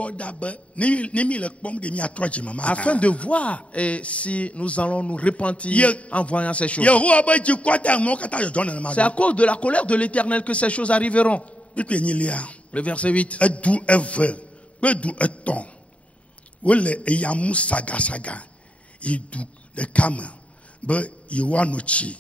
afin de voir si nous allons nous repentir en voyant ces choses. C'est à cause de la colère de l'Éternel que ces choses arriveront. Le verset 8. edu eve kple du etɔ̃ wole eyamu sagasaga yi du ɖeka me be yewoano tsi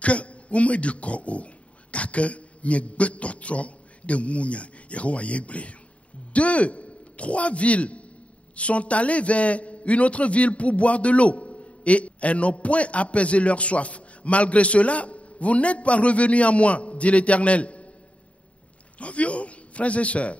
ke womeɖi kɔ o gake miegbe tɔtrɔ ɖe ŋunye yehowa ye gblɔe Deux, trois villes sont allées vers une autre ville pour boire de l'eau et elles n'ont point apaisé leur soif. Malgré cela, vous n'êtes pas revenus à moi, dit l'Éternel. Frères et sœurs,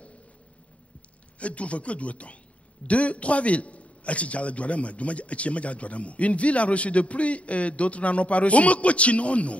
edu eve kple du etɔ̃ deux, trois villes. Une ville a reçu de pluie et d'autres n'en ont pas reçu.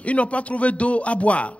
Ils n'ont pas trouvé d'eau à boire.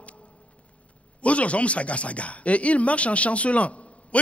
Et ils marchent en chancelant. Wo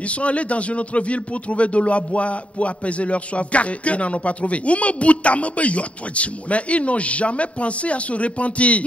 Ils sont allés dans une autre ville pour trouver de l'eau à boire, pour apaiser leur soif. Et ils n'en ont pas trouvé. Mais ils n'ont jamais pensé à se repentir.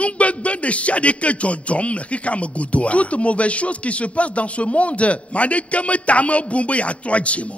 Toute mauvaise chose qui se passe dans ce monde,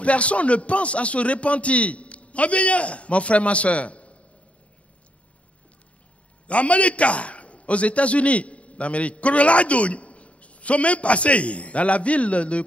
personne ne pense à se repentir. nɔvinye Mon frère, ma soeur, aux États-Unis d'Amérique, semaine passée dans la ville de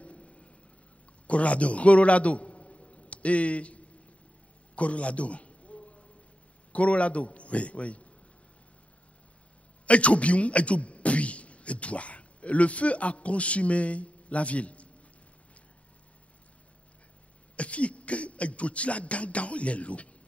colorado. Colorado, et colorado. Colorado, oui. Oui, le feu a consumé la ville.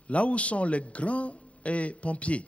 Là. Où sont les grands pompiers,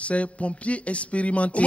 ces pompiers expérimentés,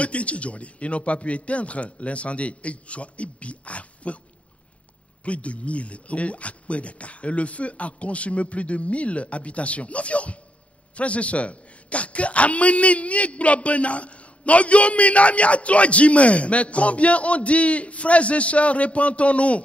ils n'ont pas pu éteindre l'incendie. Et- le feu a consumé plus de 1000 habitations. Frères et sœurs, mais combien on dit, frères et sœurs, répentons-nous?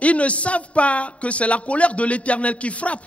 Ils ne savent pas que c'est la colère de l'éternel qui frappe.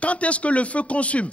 Quand est-ce que le feu consume?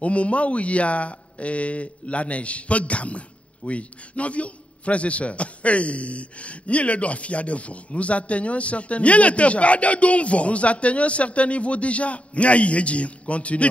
Au moment où il y a eh, la neige. Oui. Frères et sœurs, nous atteignons un certain niveau déjà. Nous atteignons un certain niveau déjà. Continuons.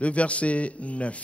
Le verset 9.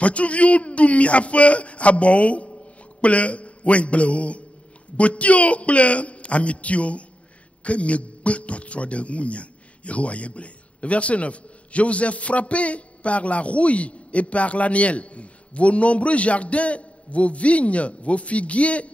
Mana miaƒe bliwo dze heteku eye wohlɔ ʋetsuviwo ɖu miaƒe abɔwo kple waingblewo gbotiwo kple amitiwo ke miegbe tɔtrɔ ɖe ŋunye yehowa ye gblɔe Le verset 9. Je vous ai frappé par la rouille et par la nielle. Vos nombreux jardins, vos vignes, vos figuiers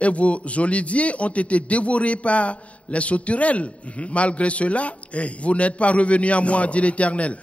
et vos oliviers ont été dévorés par les sauterelles. Malgré cela, Hey. vous n'êtes pas revenus à moi, dit l'Éternel.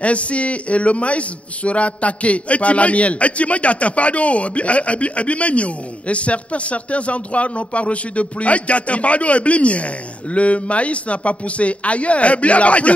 Ainsi, le maïs sera attaqué par la o Et certains, certains endroits n'ont pas reçu de pluie. Le maïs n'a pas poussé ailleurs. Il a plu.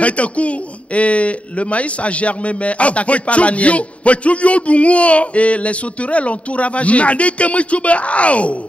Et le maïs a germé, mais attaqué par la ŋuwo Et les sauterelles ont tout ravagé.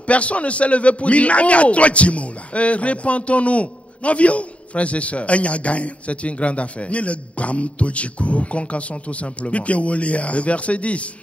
Personne ne s'est levé pour dire, oh, miatrɔ Frères et sœurs, c'est une grande affaire. Nous concassons tout simplement. Le verset 10.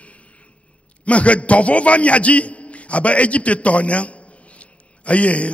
mehe dɔvɔ va mia dzi abe Egipte tɔ ene eye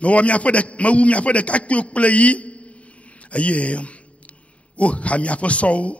mewɔ miaƒe ɖe mewu miaƒe ɖekakpuiwo kple yi eye woha miaƒe sɔwo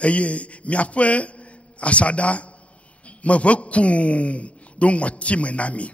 eye miaƒe asaɖa meʋe kũu ɖo ŋɔtime na mi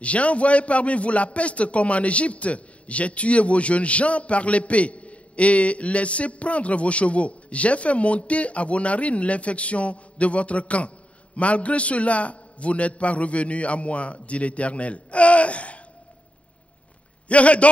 J'ai envoyé parmi vous la peste comme en Égypte. J'ai tué vos jeunes gens par l'épée et laissé prendre vos chevaux. J'ai fait monter à vos narines l'infection de votre camp. Malgré cela, vous n'êtes pas revenus à moi, dit l'Éternel.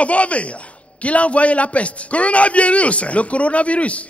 vea Qu'il a envoyé la peste, coronavirus. Le coronavirus.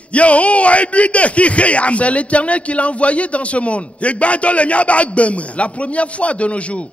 C'est l'Éternel qui l'a envoyé dans ce monde. miabe agbe me La première fois de nos jours,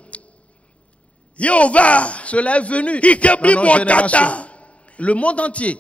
cela est venu xixe dans nos blibo générations. Le monde entier.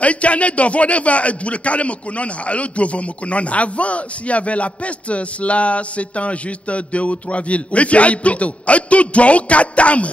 Avant, s'il y avait la peste, cela s'étend juste deux ou trois villes, ou pays plutôt.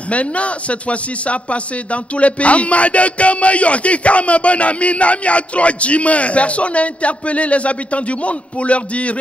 Maintenant, cette fois-ci, ça a passé dans tous les pays. Personne n'a interpellé les habitants du monde pour leur dire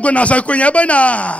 bena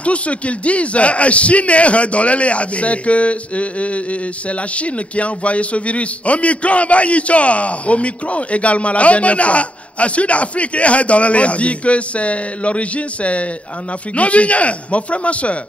Tout ce qu'ils disent, e- dɔléle ya c'est que euh, euh, euh, c'est la Chine qui a envoyé ce virus. omicron va tsɔ Omicron également la dernière ebena fois. sud afrique ye he dɔléle ya On dit que c'est l'origine, c'est en Afrique du Sud. Mon frère, ma soeur,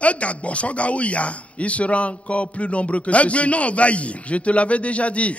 egagbɔsɔ gawo ya il sera encore plus nombreux que yi Je te l'avais déjà dit.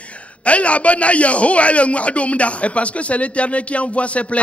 Et parce que c'est l'Éternel qui envoie ses plaies.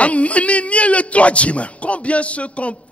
Combien se,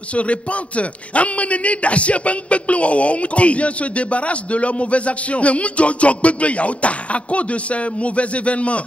se ŋuti combien se débarrassent de leurs mauvaises actions? À cause de ces mauvais événements.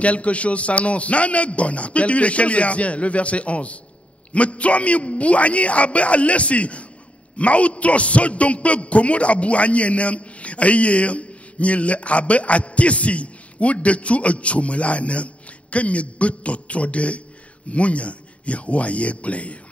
Quelque chose s'annonce. Quelque chose vient. Le verset 11.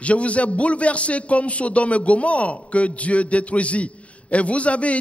Je vous ai bouleversé comme Sodome et Gomorre que Dieu détruisit. Et vous avez,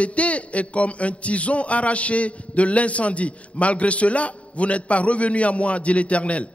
été comme un tison arraché de l'incendie. Malgré cela, vous n'êtes pas revenus à moi, dit l'Éternel.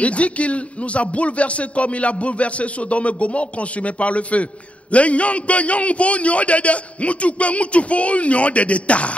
Il dit qu'il nous a bouleversés comme il a bouleversé Sodome et Gomorre consumés par le feu.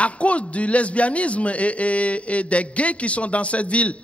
À cause du lesbianisme et, et- et des gays qui sont dans cette ville.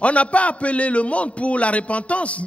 On n'a pas appelé le monde pour la repentance,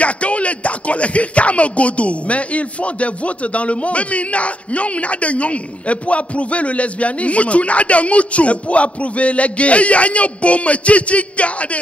mais ils font des votes dans le monde. Et pour approuver le lesbianisme. Et pour approuver les gays.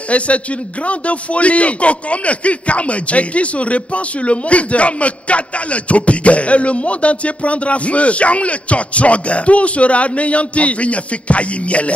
Et c'est une grande folie. Et qui se répand sur le monde. Et le monde entier prendra feu. Tout sera anéanti.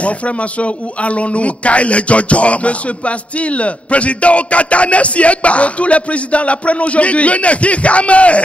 Mon frère, ma soeur, où allons-nous? Que se passe-t-il Que tous les présidents l'apprennent aujourd'hui.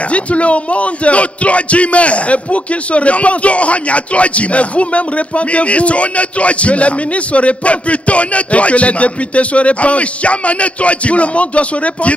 Dites-le au monde. Et pour qu'ils se répandent, et vous-même répandez-vous. Que les ministres se répandent et que les députés se répandent. dzi Tout le monde doit se trɔ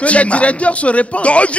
Que les directeurs se répandent. Et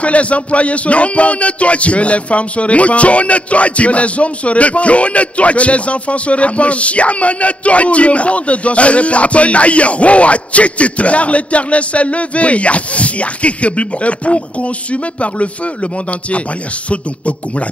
que les employés se répandent. Que les me femmes se répandent. Que les hommes se répandent. Que les enfants se répandent. Tout le monde doit se elabena repentir. Car l'éternel s'est levé. Et katã pour me consumer par le feu le monde entier.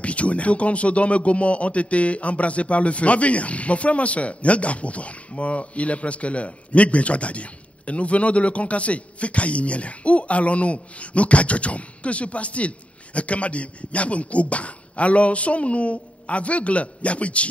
bidzo ene Tout comme Sodome et Gomorrhe ont été embrasés par le feu. nɔvinye Mon frère, ma soeur, moi, il est presque l'heure. Et nous venons de le concasser. Où allons-nous? Que se passe-t-il? Alors sommes-nous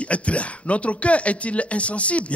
etrea Notre cœur est-il insensible?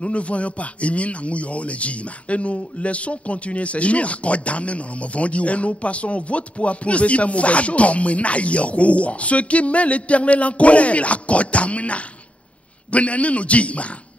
Nous ne voyons pas. Et nous laissons continuer ces choses. Et nous passons au vote pour approuver ces va mauvaises choses. Ce qui met l'éternel en colère.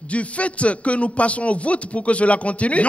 Du fait que nous passons au vote pour que cela continue,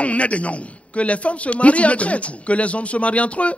que les femmes se marient entre elles, que les hommes se marient entre eux,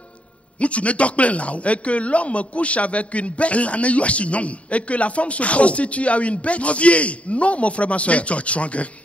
et que l'homme couche avec une bête, et que la femme se prostitue à une bête. Non, mon frère, ma soeur,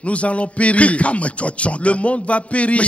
nous allons périr. Le monde va périr.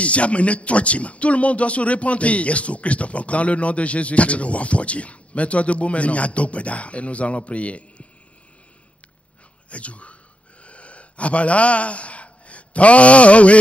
Tout le monde doit se repentir. Dans le nom de Jésus-Christ. Mets-toi debout maintenant. Et nous allons prier. aʋala tɔwe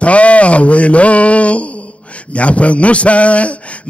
aʋala tɔwe lo miaƒe ŋusẽ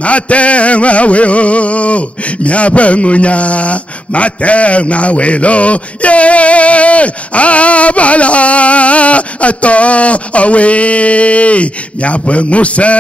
mate ŋawe o miaƒe ŋunya mate ŋawe lo ye aʋala tɔwe miaƒe ŋusẽ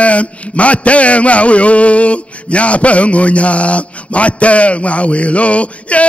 mate ŋawe o miaƒe ŋunya mate ŋawe lo ye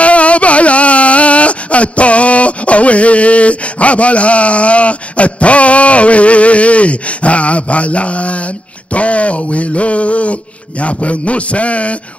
aʋala tɔwe aʋala tɔwe aʋala tɔwe lo miaƒe ŋusẽ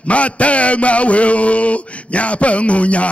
mate ŋawe o miaƒe ŋunya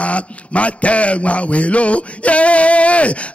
mate ŋawe lo ye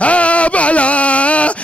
aʋala tɔwe yɔ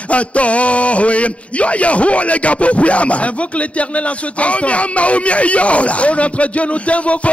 Invoque l'éternel en instant. miamawo mieyɔ la Oh notre Dieu, nous t'invoquons.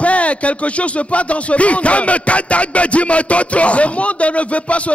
Père, quelque chose se passe dans ce monde. me Le monde ne veut pas se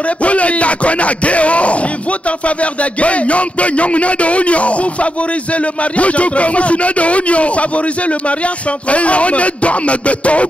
na gewo Il vote en faveur des gays wo pour favoriser le mariage entre femmes, favoriser le mariage entre hommes,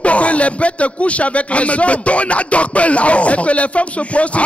que les bêtes couchent avec les hommes. et que les femmes se prostituent.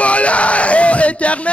Oh le éternel,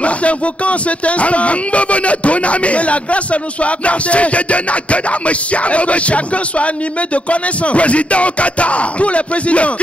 nous t'invoquons en cet instant. Que la grâce nous soit accordée. Et que chacun soit animé de connaissance. Tous les présidents.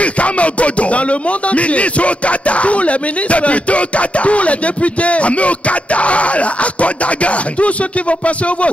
Dans le monde entier, tous les ministres, députéwo katã tous les députés, tous ceux qui vont passer au vote,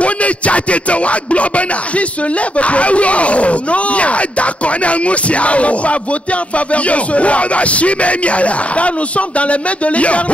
qui se lèvent pour awo dire non, ne ŋu nous n'allons pas voter en faveur de cela, car nous sommes dans les mains de l'éternel.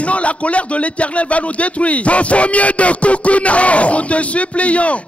Sinon- la colère de l'éternel va nous détruire. Nous te supplions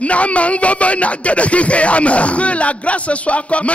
que la grâce soit accordée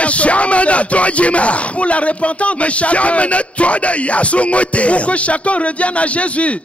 pour la repentance de chacun, pour que chacun revienne à Jésus.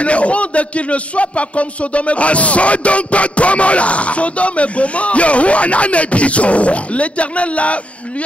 Le monde qui ne soit pas comme Sodome et kple gomora Sodome et bidzo l'éternel l'a- lui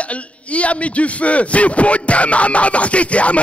y a mis du feu.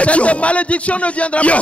Cette malédiction ne viendra pas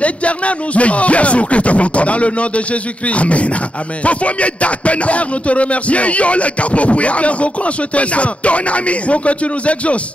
L'éternel nous sauve. Dans le nom de Jésus-Christ. amen. Père, nous te remercions. me T'invoquons en instant mi pour que tu nous exauces.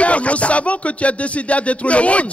Père, nous savons que tu as décidé à détruire le monde.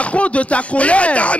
à cause de ta colère.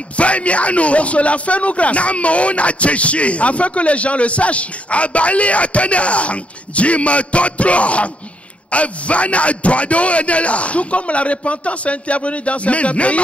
Pour cela, fais-nous grâce. Afin que les gens le sachent. Jimatotro. Tout comme la repentance est intervenue dans certains pays,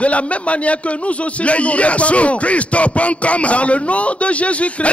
de la même manière que nous aussi nous nous repentons. Dans le nom de Jésus-Christ.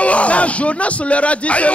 wo Jonas leur a dit cela.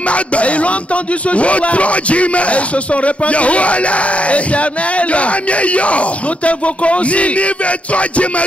ma Et ils l'ont entendu ce jour-là. Et ils se sont repentis. Éternel, nous t'invoquons aussi.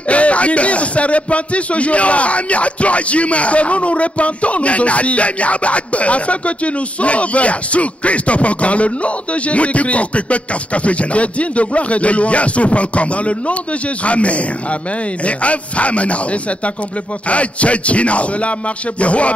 Et Ninive s'est repenti ce jour-là. Que nous nous repentons nous aussi. Afin que tu nous sauves. Dans le nom de Jésus-Christ. Tu es digne de gloire et de louange. Dans le nom de Jésus. amen Amen. Et c'est accompli pour toi. Cela a marché pour toi.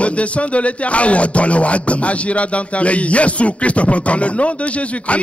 Le dessein de l'éternel agira dans ta vie. Dans le nom de Jésus-Christ.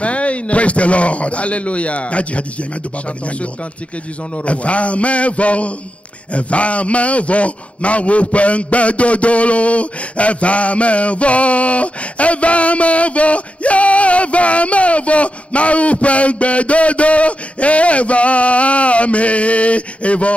amen praise the lord Alléluia. Chantons ce cantique et disons nos revoir. Me vɔ eva me mawo ƒe ŋgbedodolo eva me me ya me vɔ mawo ƒe ŋgbedodo eva me evɔ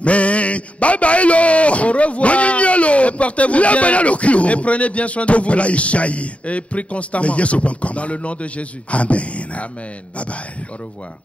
amen bye bye lo Au revoir. portez-vous bien. Et prenez bien soin de vous. Et prie constamment. Dans le nom de Jésus. amen Amen. bye bye. Au revoir.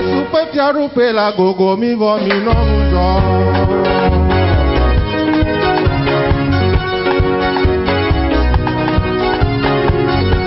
Yesu ƒe fiaɖuƒe le agogo mi vɔ mi nɔnu dzɔ.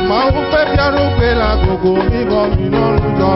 Mawu ƒe fiaɖuƒe le agogo mi vɔ mi nɔnu dzɔ.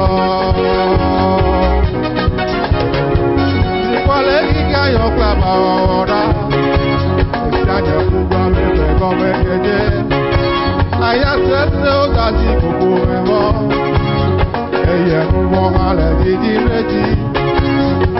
Mikpɔle gíga yɔ kple aʋawɔwɔ ɖa. Esia nye ƒugba me ƒe gɔme dzedze. Aya sesẽwo gasi gbogbo me vɔ eye nuvɔ hã le didi ɖe dzi.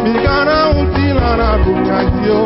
Migana ŋuti lana ɖu nya dzi o.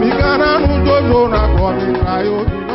Migana nudodo nakɔ mi tra yo.